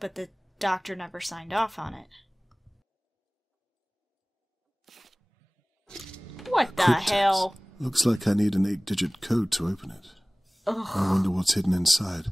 But the doctor never signed off on it. What the Cryptex. hell? Looks like I need an eight digit code to open it. I wonder what's hidden inside.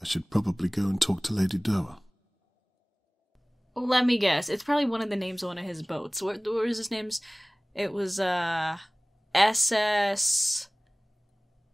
I should probably go and talk to Lady Doerr. Let me guess. It's probably one of the names of one of his boats. What, what was his name's? It was, uh, SS.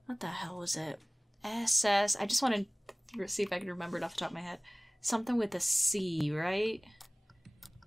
What the hell was it? SS. I just want to see if I can remember it off the top of my head. Something with a C, right?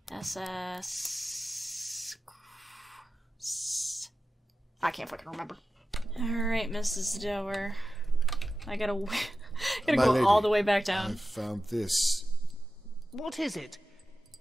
SS. I can't fucking remember. Alright, Mrs. Doerr. I gotta, gotta My go lady, all the way back down. I found this. What is it?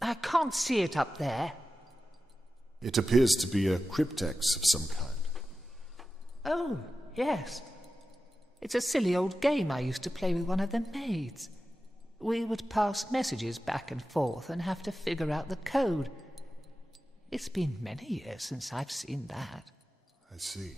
I can't see it up there. It appears to be a cryptex of some kind. Oh, yes. It's a silly old game I used to play with one of the maids. We would pass messages back and forth and have to figure out the code. It's been many years since I've seen that. I see.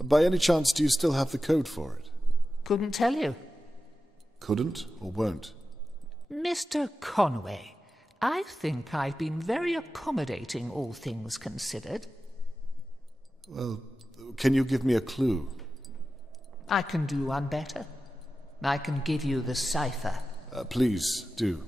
By any chance, do you still have the code for it? Couldn't tell you. Couldn't or won't? Mr. Conway, I think I've been very accommodating, all things considered. Well, can you give me a clue? I can do one better. I can give you the cipher Uh, please, do.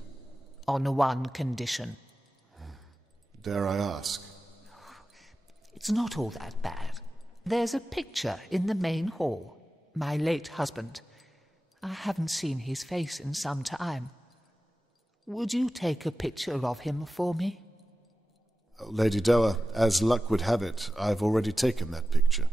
on one condition. Dare I ask? It's not all that bad. There's a picture in the main hall. My late husband. I haven't seen his face in some time. Would you take a picture of him for me? Lady Doerr, as luck would have it, I've already taken that picture.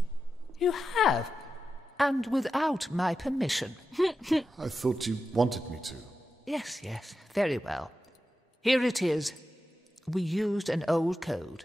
You have, and without my permission. I thought you wanted me to. Yes, yes, very well. Here it is. We used an old code.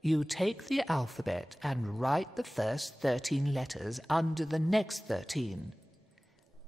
You take the alphabet and write the first 13 letters under the next 13.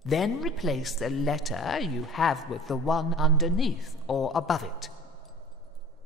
Then replace the letter you have with the one underneath or above it.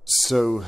So,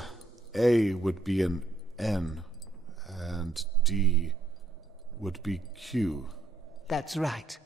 A would be an N, and D would be Q. That's right.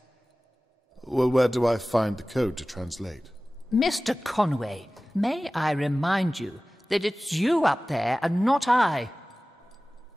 Well, where do I find the code to translate? Mr. Conway, may I remind you that it's you up there and not I?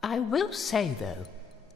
I will say, though,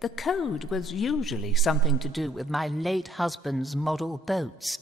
the code was usually something to do with my late husband's model boats.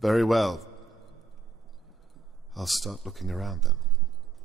Very well. I'll start looking around then.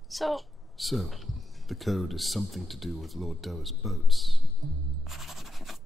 So, So, the code is something to do with Lord Doerr's boats.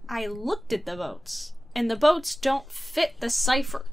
I looked at the boats, and the boats don't fit the cipher.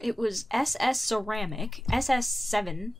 It was SS Ceramic, SS7,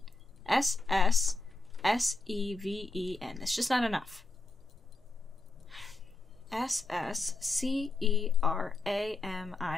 SS, S-E-V-E-N. It's just not enough. S-S-C-E-R-A-M-I.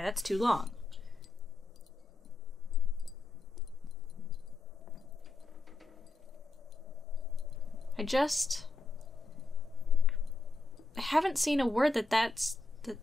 That's too long. I just... I haven't seen a word that that's that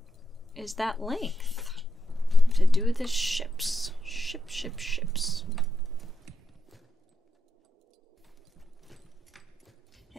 is that length. To do with the ships, ship, ship, ships.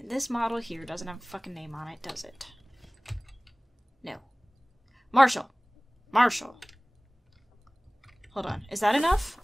And this model here doesn't have a fucking name on it, does it? No. Marshall. Marshall. Hold on. Is that enough?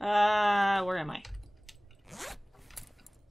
Uh, where am I?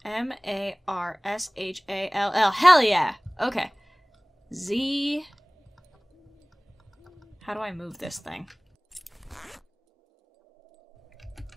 M A R S H A L L. Hell yeah! Okay. Z. How do I move this thing?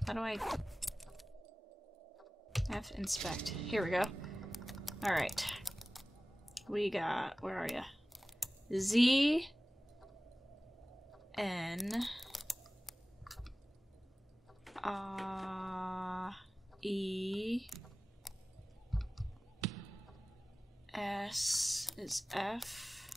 How do I. F inspect. Here we go. Alright. We got. Where are you? Z. N. Uh, E. S is F.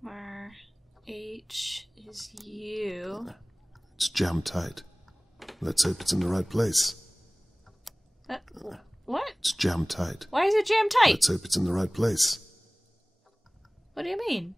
Where H is U. It's jammed tight. Let's hope it's in the right place. Uh, what? It's jammed tight. Why is it jammed tight? Let's hope it's in the right place. What do you mean?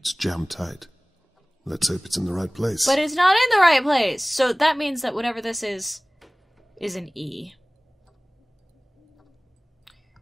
It's jammed tight. Let's hope it's in the right place. But it's not in the right place. So that means that whatever this is is an E.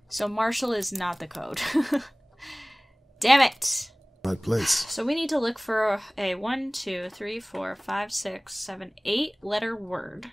So Marshall is not the code. Damn it. Right place. So we need to look for a one, two, three, four, five, six, seven, eight letter word.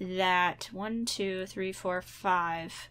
That one, two, three, four, five,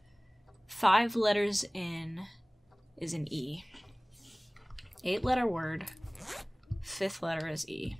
five letters in is an E. Eight letter word. Fifth letter is E.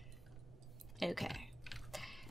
Okay.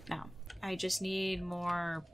Now, I just need more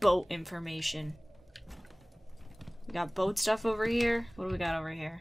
boat information. We got boat stuff over here. What do we got over here?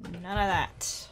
None of that.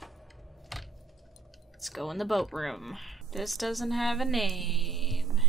Let's go in the boat room. This doesn't have a name.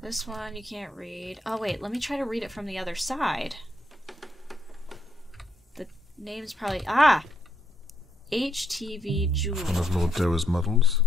This one you can't read. Oh wait, let me try to read it from the other side. The name's probably ah. HTV Jewel. One of Lord Doerr's models.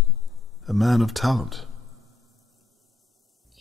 A man of talent.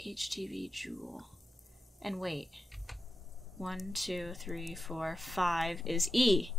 HTV Jewel. And wait. One, two, three, four, five is E.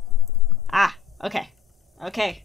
Ah, okay. Okay.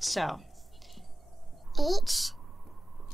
So, H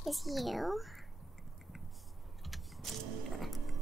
is you.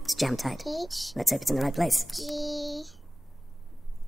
It's jam tight. H Let's hope it's in the right place. G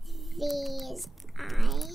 V is I.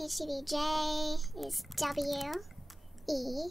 HTV J is W. E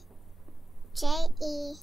J E.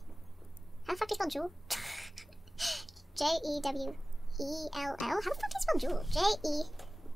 How the fuck is spelled Jewel? J E W E L L. How the fuck is spelled Jewel? J E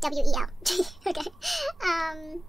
W E L. okay. Um.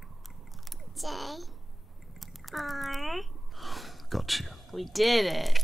J R. Got you. we did it.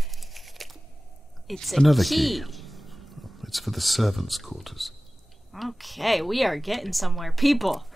It's a Another key. key. It's for the servants' quarters. Okay, we are getting somewhere, people.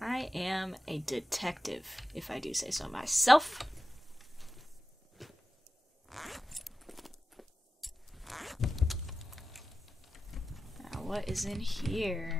I am a detective, if I do say so myself. Now, what is in here?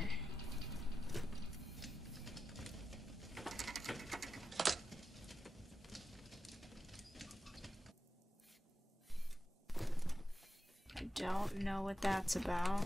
I don't know what that's about.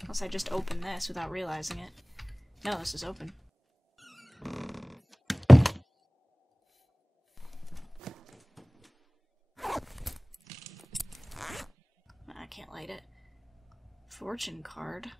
Unless I just opened this without realizing it. No, this is open. I can't light it. Fortune card.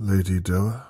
Lady Doerr.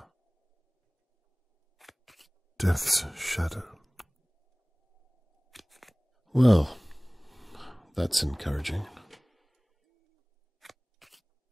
Death's shadow. Well, that's encouraging.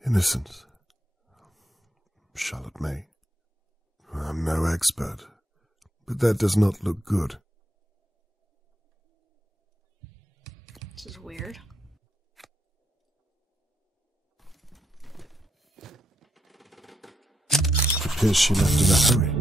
Innocence. Charlotte May. I'm no expert, but that does not look good. This is weird. She left in a hurry.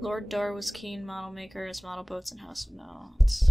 Lord Doerr was keen model maker as model boats and house of no. It's...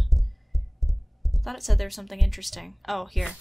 I thought it said there was something interesting. Oh, here.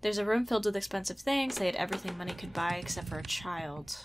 There's a room filled with expensive things. They had everything money could buy except for a child.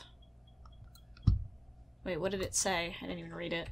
Wait, what did it say? I didn't even read it.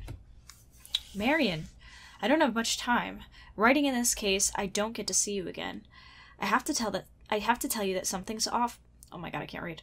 Marion, I don't have much time. Writing in this case, I don't get to see you again. I have to tell that I have to tell you that something's off. Oh my god, I can't read.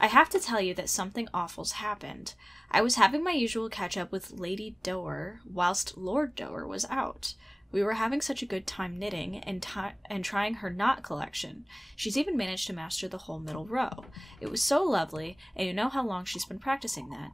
I have to tell you that something awful's happened. I was having my usual catch up with Lady Doerr whilst Lord Doerr was out. We were having such a good time knitting and ti- and trying her knot collection. She's even managed to master the whole middle row. It was so lovely, and you know how long she's been practicing that.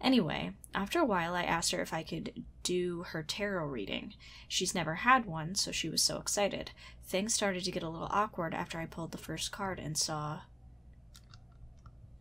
Anyway, after a while, I asked her if I could do her tarot reading. She's never had one, so she was so excited. Things started to get a little awkward after I pulled the first card and saw.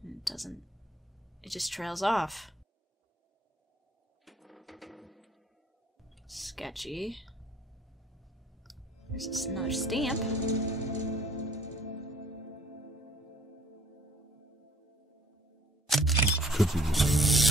It doesn't. It just trails off. Sketchy. There's another stamp. Could be.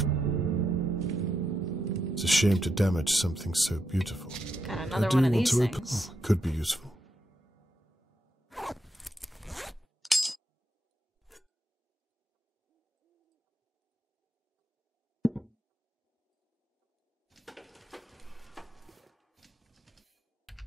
It's a shame to damage something so beautiful. Got I do one of want these to open. things. oh, could be useful.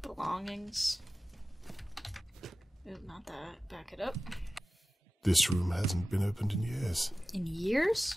Belongings. Ooh, not that. Back it up. This room hasn't been opened in years. In years?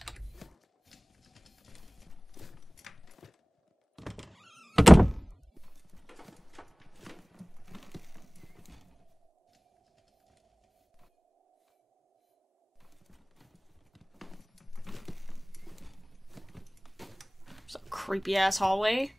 It's a creepy ass hallway.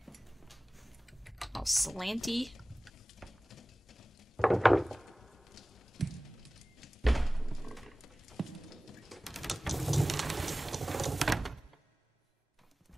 All slanty.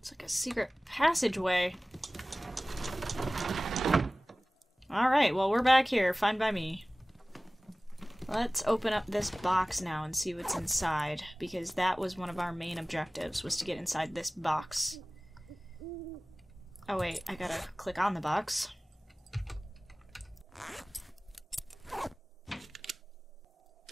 It's like a secret passageway. Alright, well, we're back here. Fine by me. Let's open up this box now and see what's inside, because that was one of our main objectives, was to get inside this box. Oh wait, I gotta click on the box.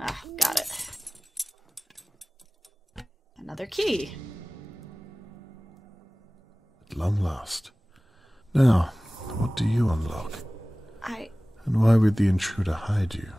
Ah, got it. Another key. At long last. Now, what do you unlock? I... And why would the intruder hide you?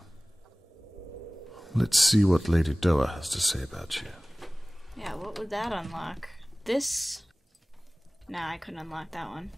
Let's see what Lady Doerr has to say about you. Yeah, what would that unlock? This? Nah, I couldn't unlock that one.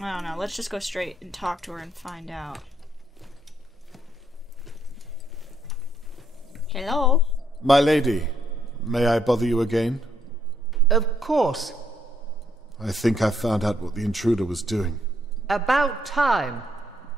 I don't know. Let's just go straight and talk to her and find out. Hello? My lady, may I bother you again? Of course. I think I found out what the intruder was doing. About time.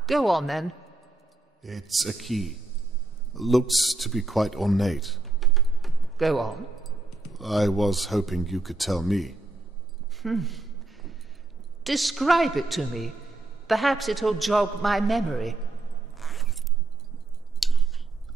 Go on then. It's a key. Looks to be quite ornate. Go on. I was hoping you could tell me. Describe it to me. Perhaps it'll jog my memory.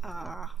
Ah.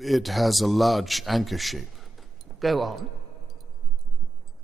It has a large anchor shape. Go on.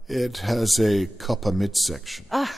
It has a copper midsection. Ah,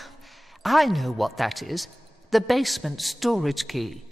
I know what that is. The basement storage key.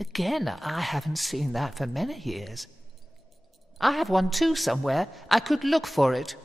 Again, I haven't seen that for many years. I have one too somewhere. I could look for it.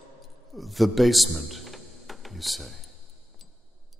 The basement, you say?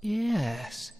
Yes.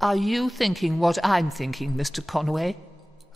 Are you thinking what I'm thinking, Mr. Conway?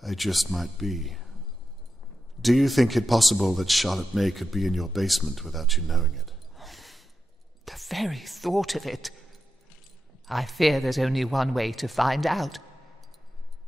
I just might be. Do you think it possible that Charlotte May could be in your basement without you knowing it? The very thought of it. I fear there's only one way to find out.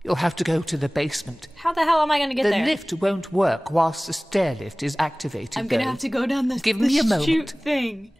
You'll have to go to the basement. How the hell am I gonna get the there? The lift won't work whilst the stair lift is activated. I'm gonna have to go down this, Give this me a moment. chute thing.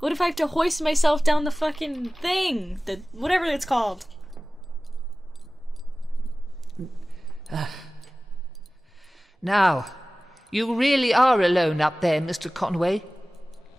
What if I have to hoist myself down the fucking thing? The whatever it's called. Now, you really are alone up there, Mr. Conway.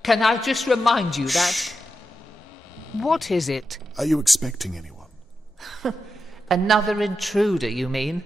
Can I just remind you that. What is it? Are you expecting anyone? Another intruder, you mean?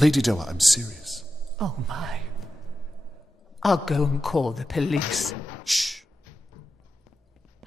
Lady Doerr, I'm serious. Oh my. I'll go and call the police. Shh.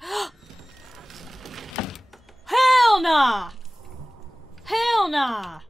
Hell nah! Hell nah!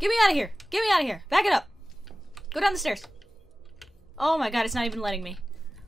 Get me out of here! Get me out of here! Back it up! Go down the stairs. Oh my god, it's not even letting me.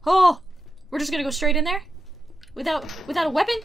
Oh! We're just gonna go straight in there? Without without a weapon?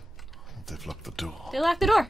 They've locked the door. They locked the door.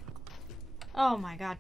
Oh my god.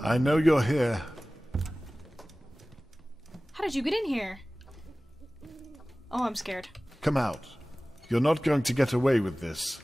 I know you're here. How did you get in here? Oh, I'm scared. Come out. You're not going to get away with this.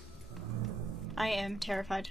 I am terrified.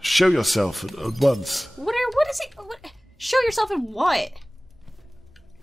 Show yourself at, at once. What are what is it? What? Show yourself in what?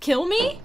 Kill me?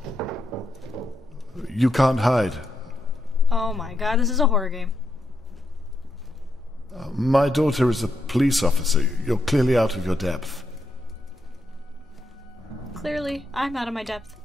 You can't hide. Oh my god, this is a horror game. Uh, my daughter is a police officer. You're clearly out of your depth. Clearly, I'm out of my depth.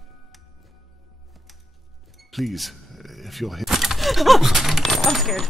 Please, if you're here. I'm scared.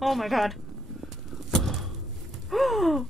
Oh my god.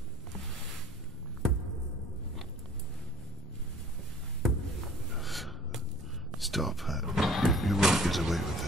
Stop. You, you won't get away with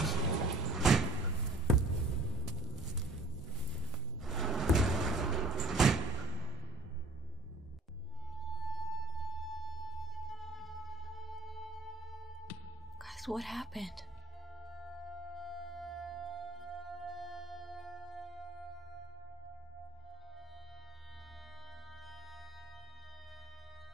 What happened?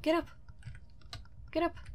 Get up. Get up.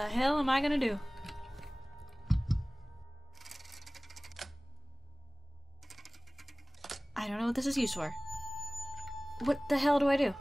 The hell am I gonna do? I don't know what this is used for. What the hell do I do?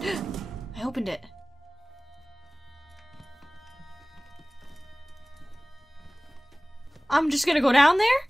I opened it. I'm just gonna go down there?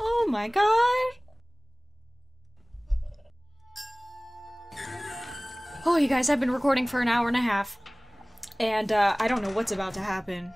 Oh my god. Oh, you guys, I've been recording for an hour and a half. And uh, I don't know what's about to happen.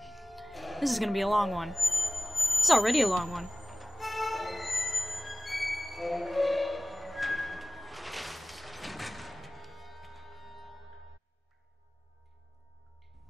This is gonna be a long one. It's already a long one.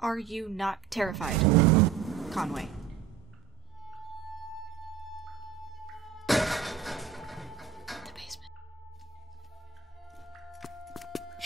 Are you not terrified, Conway?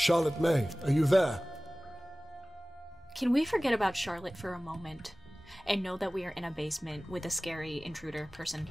Charlotte May, are you there? Can we forget about Charlotte for a moment and know that we are in a basement with a scary intruder person?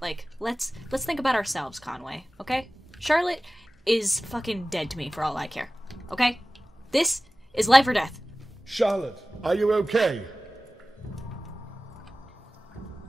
Like, let's let's think about ourselves, Conway, okay? Charlotte is fucking dead to me for all I care. Okay? This is life or death. Charlotte, are you okay?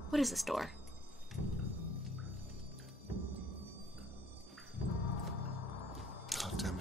What is this door?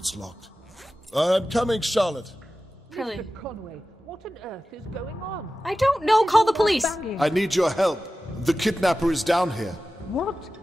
It's locked. I'm coming, Charlotte. Really? Mr. Conway, what on earth is going on? I don't know. Call the police. I need your help. The kidnapper is down here. What?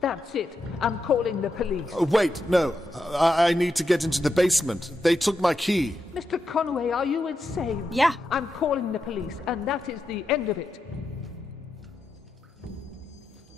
That's it. I'm calling the police. Oh, wait, no. I, I need to get into the basement. They took my key. Mr. Conway, are you insane? Yeah. I'm calling the police, and that is the end of it.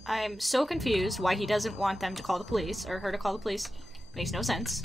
I'm so confused why he doesn't want them to call the police or her to call the police. Makes no sense.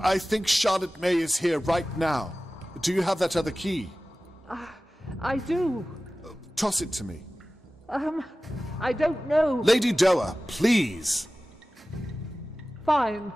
I think Charlotte May is here right now. Do you have that other key? I do. Toss it to me. Um, I don't know. Lady Doerr, please. Fine.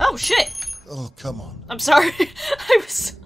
Oh shit! Oh, come on. I'm sorry. I was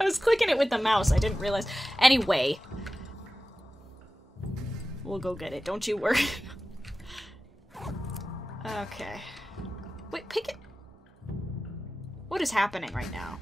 I was clicking it with the mouse. I didn't realize. Anyway, we'll go get it. Don't you worry. okay. Wait, pick it. What is happening right now?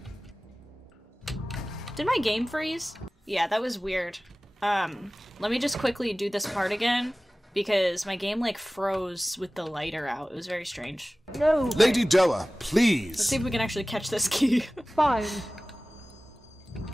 Did my game freeze? Yeah, that was weird. Um, let me just quickly do this part again because my game like froze with the lighter out. It was very strange. No. Lady Doerr, please. Let's see if we can actually catch this key. Fine.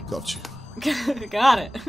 Got you. Got it.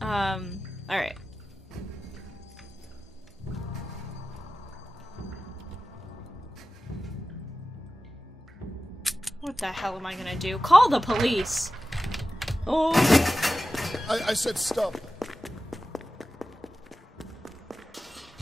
Um, alright. What the hell am I gonna do? Call the police! Oh, I, I said stop.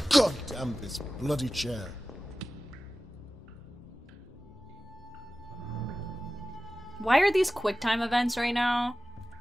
God damn this bloody chair. why are these QuickTime events right now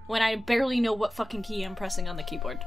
when I barely know what fucking key I'm pressing on the keyboard?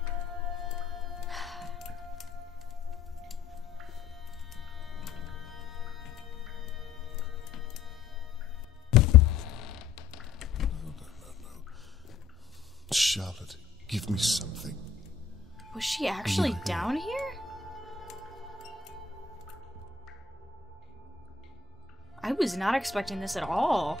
Was not expecting this at all.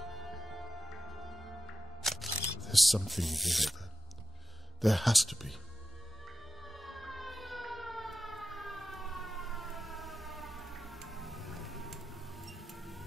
There's something here. There has to be.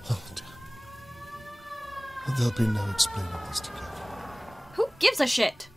Oh, damn. There'll be no explaining this together. Who gives a shit?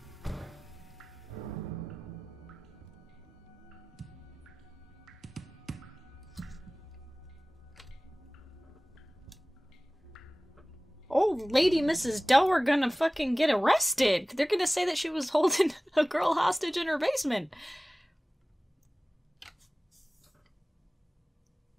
Old lady Mrs. Doe are gonna fucking get arrested. They're gonna say that she was holding a girl hostage in her basement.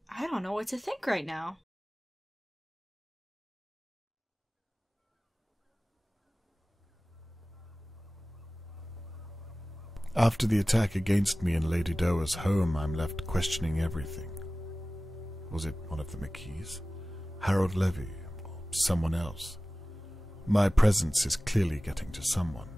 I don't know what to think right now. After the attack against me in Lady Doerr's home, I'm left questioning everything. Was it one of the McKees? Harold Levy? Someone else? My presence is clearly getting to someone.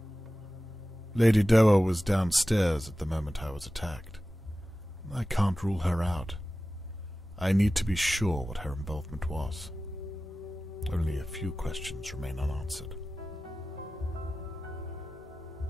Lady Doerr was downstairs at the moment I was attacked. I can't rule her out. I need to be sure what her involvement was. Only a few questions remain unanswered.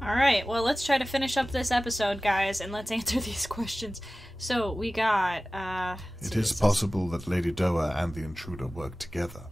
All right, well, let's try to finish up this episode, guys, and let's answer these questions. So we got. uh It is possible that Lady Doerr and the intruder worked together.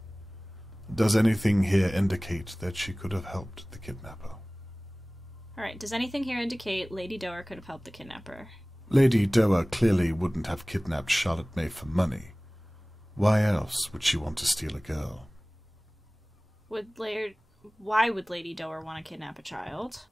Does anything here indicate that she could have helped the kidnapper? All right. Does anything here indicate Lady Doerr could have helped the kidnapper? Lady Doerr clearly wouldn't have kidnapped Charlotte May for money. Why else would she want to steal a girl? Would Lady, why would Lady Doerr want to kidnap a child?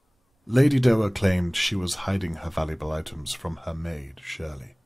Lady Doerr claimed she was hiding her valuable items from her maid, Shirley.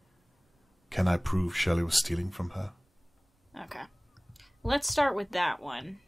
Can I prove Shirley was stealing from her? Okay. Let's start with that one.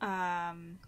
Um,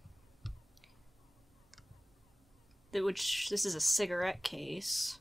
which this is a cigarette case.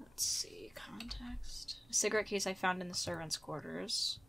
Let's see context. A cigarette case I found in the servants' quarters.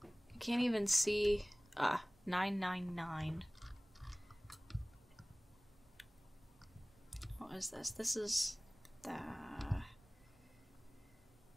I can't even see. Ah, nine nine nine. What is this? This is the.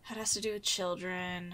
That has to do with children.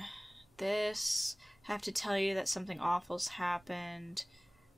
This have to tell you that something awful's happened.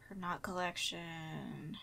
Her knot collection.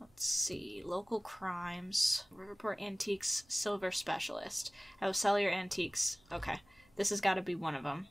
Let's see. Local crimes. Riverport Antiques Silver Specialist. Oh, sell your antiques. Okay. This has got to be one of them.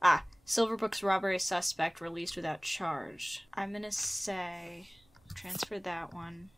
Ah, Silverbrook's robbery suspect released without charge. I'm gonna say. Transfer that one.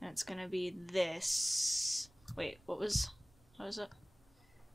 And it's gonna be this. Wait, what was. What was it?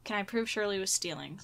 Can I prove Shirley was stealing?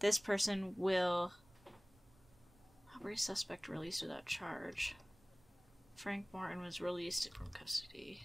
This person will. Robbery suspect released without charge. Frank Martin was released from custody.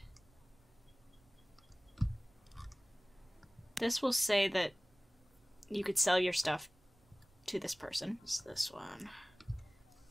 This will say that you could sell your stuff to this person. It's this one.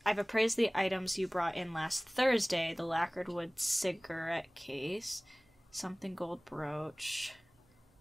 I've appraised the items you brought in last Thursday the lacquered wood cigarette case, something gold brooch,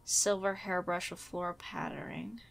silver hairbrush with floral patterning,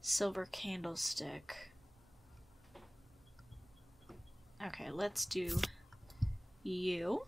silver candlestick. Okay, let's do you.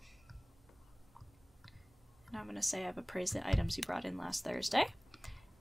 And I'm going to say I've appraised the items you brought in last Thursday.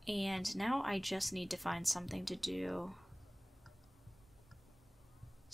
And now I just need to find something to do.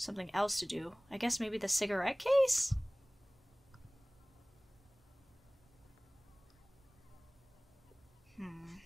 Something else to do. I guess maybe the cigarette case? Hmm.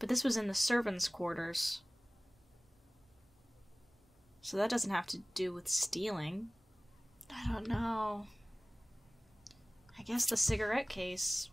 But this was in the servants' quarters. So that doesn't have to do with stealing. I don't know. I guess the cigarette case.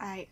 I.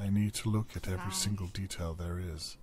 I need to look at every Wow. single detail there is.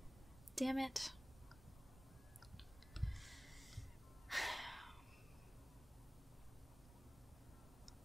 Damn it.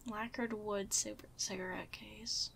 Lacquered wood cig- cigarette case.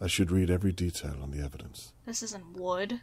I should read every detail on the evidence. This isn't wood.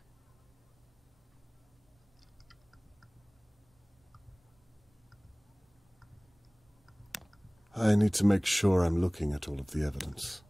I need to make sure I'm looking at all of the evidence.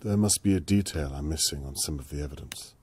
There must be a detail I'm missing on some of the evidence.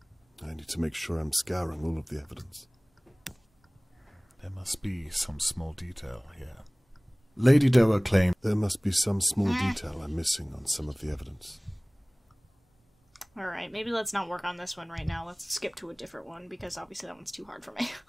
I need to make sure I'm scouring all of the evidence. There must be some small detail here. Lady Doerr claimed there must be some small detail I'm missing on some of the evidence. Alright, maybe let's not work on this one right now. Let's skip to a different one because obviously that one's too hard for me.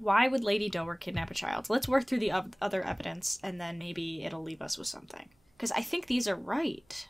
Why would Lady Doerr kidnap a child? Let's work through the oth- other evidence and then maybe it'll leave us with something. Because I think these are right.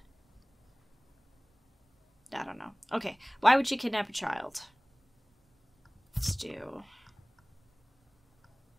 I don't know. Okay, why would she kidnap a child? Let's do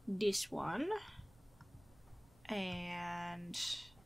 this one. And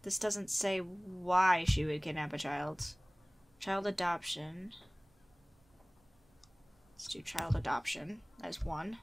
this doesn't say why she would kidnap a child. Child adoption. Let's do child adoption as one.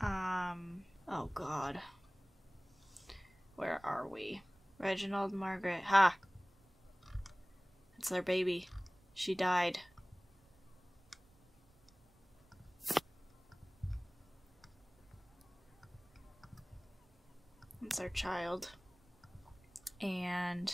Um, oh god. Where are we? Reginald Margaret. Ha! It's their baby. She died. It's our child. And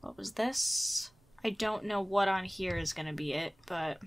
what was this? I don't know what on here is going to be it, but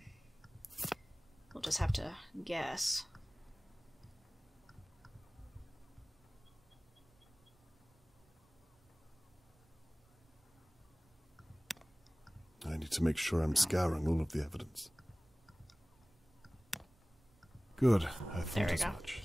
we'll just have to guess. I need to make sure I'm scouring all of the evidence. Good. I thought as go. much.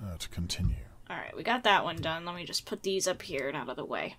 Now to continue. Alright, we got that one done. Let me just put these up here and out of the way.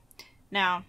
Now,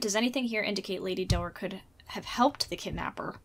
does anything here indicate Lady Doerr could have helped the kidnapper?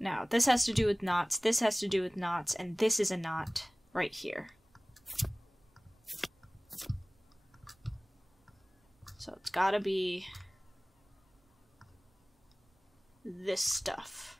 Now, this has to do with knots, this has to do with knots, and this is a knot right here. So it's gotta be this stuff.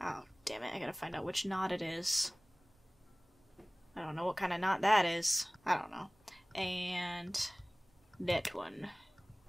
Oh, damn it, I gotta find out which knot it is. I don't know what kind of knot that is. I don't know. And that one.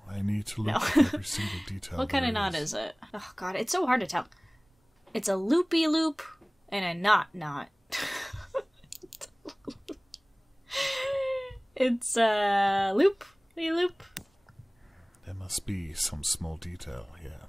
I need to look No. at every single detail. What kind of knot is it? Oh god, it's so hard to tell. It's a loopy loop and a knot knot. it's a loop, a loop. There must be some small detail here.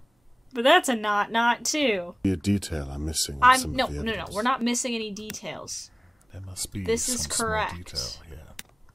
But that's a knot knot too. Be a detail I'm missing. I'm no of the no no. We're not missing any details. There must be This some is small correct. detail here.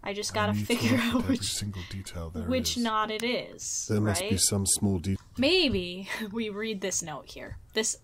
I just gotta need to figure look at out every which single detail there which is. knot it is. There must right? be some small detail. Maybe we read this note here. This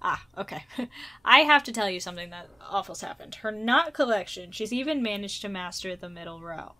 ah, okay. I have to tell you something that awful's happened. Her knot collection, she's even managed to master the middle row.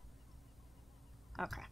Okay.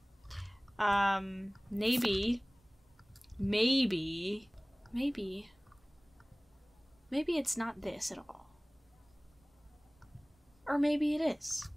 Um maybe maybe maybe maybe it's not this at all. Or maybe it is.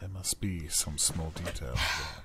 There must be some small detail here.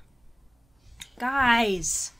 Guys!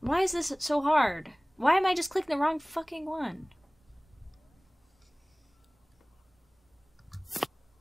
Why is this so hard? Why am I just clicking the wrong fucking one?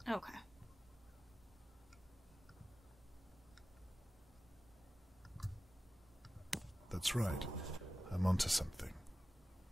Okay. That's right. I'm onto something.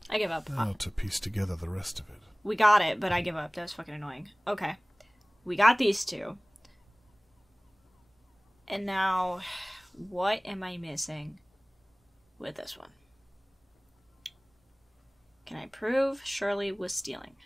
I give up. Now to piece together the rest of it. We got it, but I give up. That was fucking annoying. Okay. We got these two. And now, what am I missing with this one? Can I prove Shirley was stealing?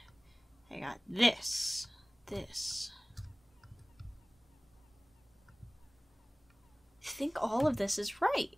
I got this. This. I think all of this is right.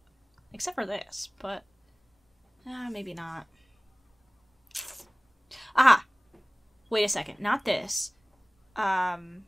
Except for this, but. Ah, maybe not. Ah! Wait a second, not this. Um.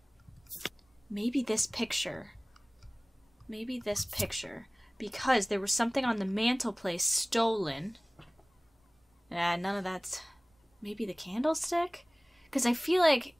Maybe this picture. Maybe this picture. Because there was something on the mantelpiece stolen. Ah, none of that's. Maybe the candlestick? Because I feel like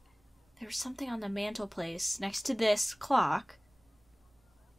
there was something on the mantelpiece next to this clock.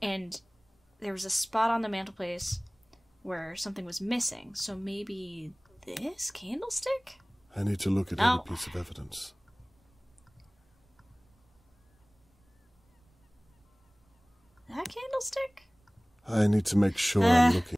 And there was a spot on the mantelpiece where something was missing. So maybe this candlestick? I need to look at No. every piece of evidence. That candlestick? I need to make sure Uh. I'm looking.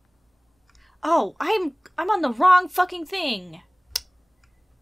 Oh, I'm I'm on the wrong fucking thing.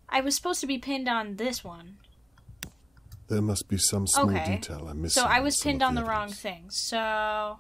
I was supposed to be pinned on this one. There must be some small Okay. detail I'm missing. So I was pinned on the the wrong thing. So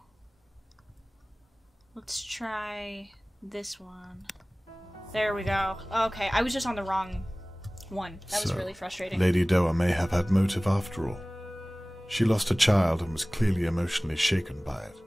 let's try this one. There we go. Okay, I was just on the wrong one. That was really frustrating. Lady Doerr may have had motive after all. She lost a child and was clearly emotionally shaken by it.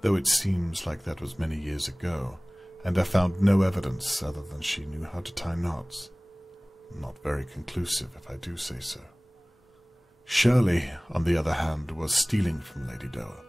Though it seems like that was many years ago, and I found no evidence other than she knew how to tie knots. Not very conclusive, if I do say so. Shirley, on the other hand, was stealing from Lady Doerr.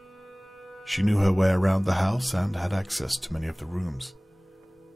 She knew her way around the house and had access to many of the rooms.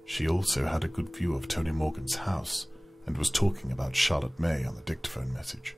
She also had a good view of Tony Morgan's house and was talking about Charlotte May on the dictaphone message.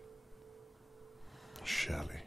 Shirley,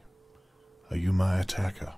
are you my attacker?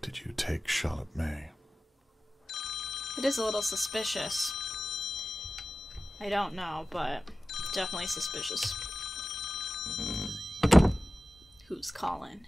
Did you take Charlotte May? It is a little suspicious. I don't know, but definitely suspicious. Who's calling?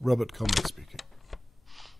Robert Conway speaking.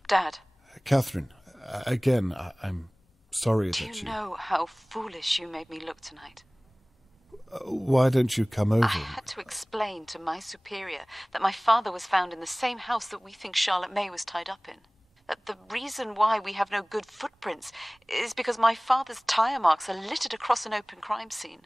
Dad, Catherine, uh, again, I- I'm sorry do that you you. know how foolish you made me look tonight? Uh, why don't you come over? I had to explain to my superior that my father was found in the same house that we think Charlotte May was tied up in. That the reason why we have no good footprints is because my father's tire marks are littered across an open crime scene.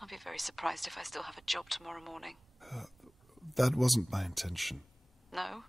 I'll be very surprised if I still have a job tomorrow morning. That wasn't my intention. No?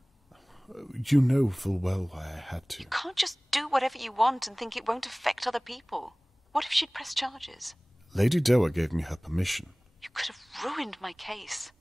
You know full well why I had to. You can't just do whatever you want and think it won't affect other people. What if she'd press charges? Lady Doerr gave me her permission. You could have ruined my case.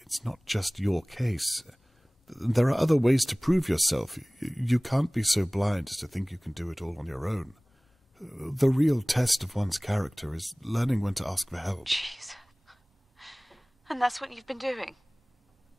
It's not just your case. There are other ways to prove yourself. You- You can't be so blind as to think you can do it all on your own. The real test of one's character is learning when to ask for help. Jeez. And that's what you've been doing?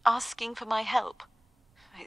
Asking for my help?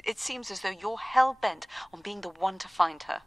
It seems as though you're hell bent on being the one to find her.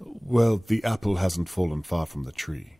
Well, the apple hasn't fallen far from the tree.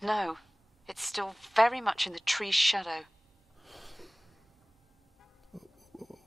No, it's still very much in the tree's shadow.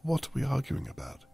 What are we arguing about?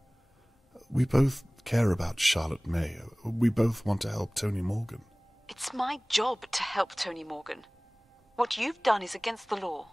We both care about Charlotte May. We both want to help Tony Morgan. It's my job to help Tony Morgan. What you've done is against the law.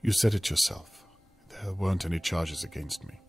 You said it yourself. There weren't any charges against me.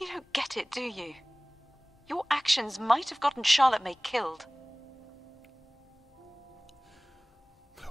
You don't get it, do you? Your actions might have gotten Charlotte May killed.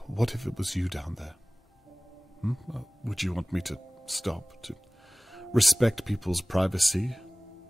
What if it was you down there? Hmm? Uh, Would you want me to stop, to respect people's privacy,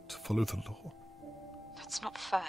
to follow the law? That's not fair.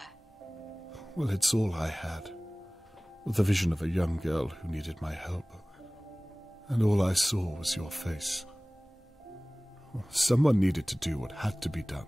Well, it's all I had. The vision of a young girl who needed my help. And all I saw was your face. Someone needed to do what had to be done,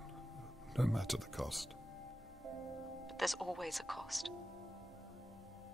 no matter the cost. But there's always a cost.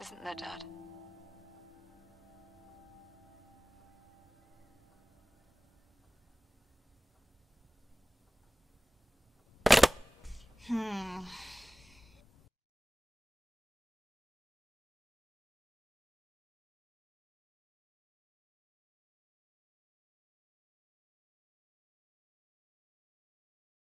Isn't there, Dad? Hmm.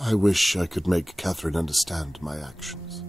I wish I could make Catherine understand my actions.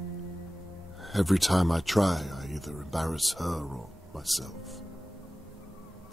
Every time I try, I either embarrass her or myself.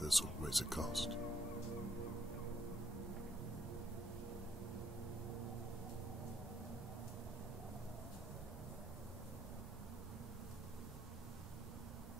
There's always a cost.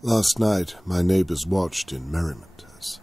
Last night, my neighbors watched in merriment as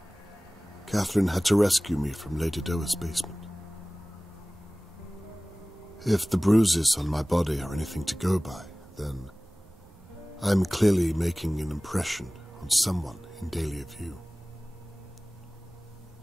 Catherine had to rescue me from Lady Doerr's basement. If the bruises on my body are anything to go by, then I'm clearly making an impression on someone in Dahlia View.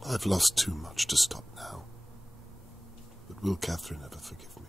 I've lost too much to stop now. But will Catherine ever forgive me?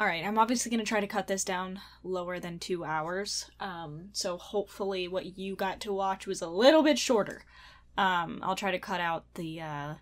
All right, I'm obviously going to try to cut this down lower than two hours. Um, so hopefully, what you got to watch was a little bit shorter. Um, I'll try to cut out the uh,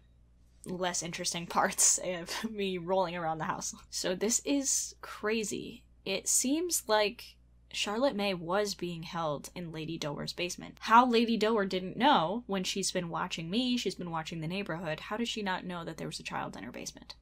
less interesting parts of me rolling around the house. So this is crazy. It seems like Charlotte May was being held in Lady Doerr's basement. How Lady Doerr didn't know when she's been watching me, she's been watching the neighborhood, how does she not know that there was a child in her basement?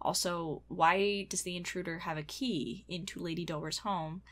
Also, why does the intruder have a key into Lady Doerr's home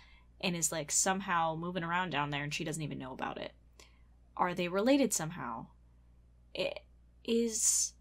and is like somehow moving around down there and she doesn't even know about it? Are they related somehow? It is.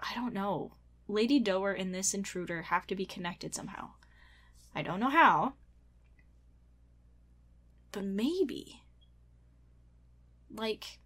I don't know. Lady Doerr and this intruder have to be connected somehow. I don't know how. But maybe. Like,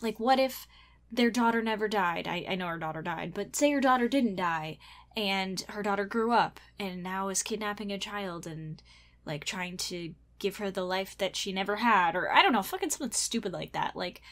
like what if their daughter never died? I, I know her daughter died, but say her daughter didn't die and her daughter grew up and now is kidnapping a child and like trying to give her the life that she never had or I don't know, fucking something stupid like that. Like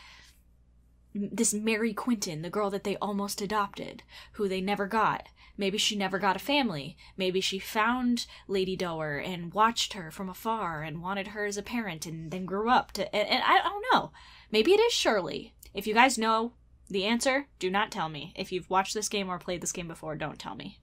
this Mary Quinton, the girl that they almost adopted, who they never got. Maybe she never got a family. Maybe she found Lady Doerr and watched her from afar and wanted her as a parent and then grew up to. And, and I don't know. Maybe it is Shirley. If you guys know the answer, do not tell me. If you've watched this game or played this game before, don't tell me.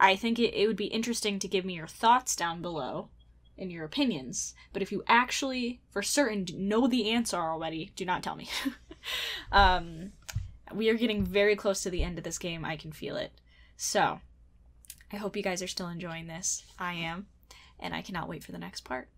I think it, it would be interesting to give me your thoughts down below in your opinions. But if you actually, for certain, know the answer already, do not tell me. um, we are getting very close to the end of this game. I can feel it. So, I hope you guys are still enjoying this. I am. And I cannot wait for the next part.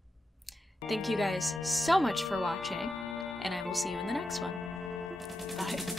Thank you guys so much for watching, and I will see you in the next one. Bye.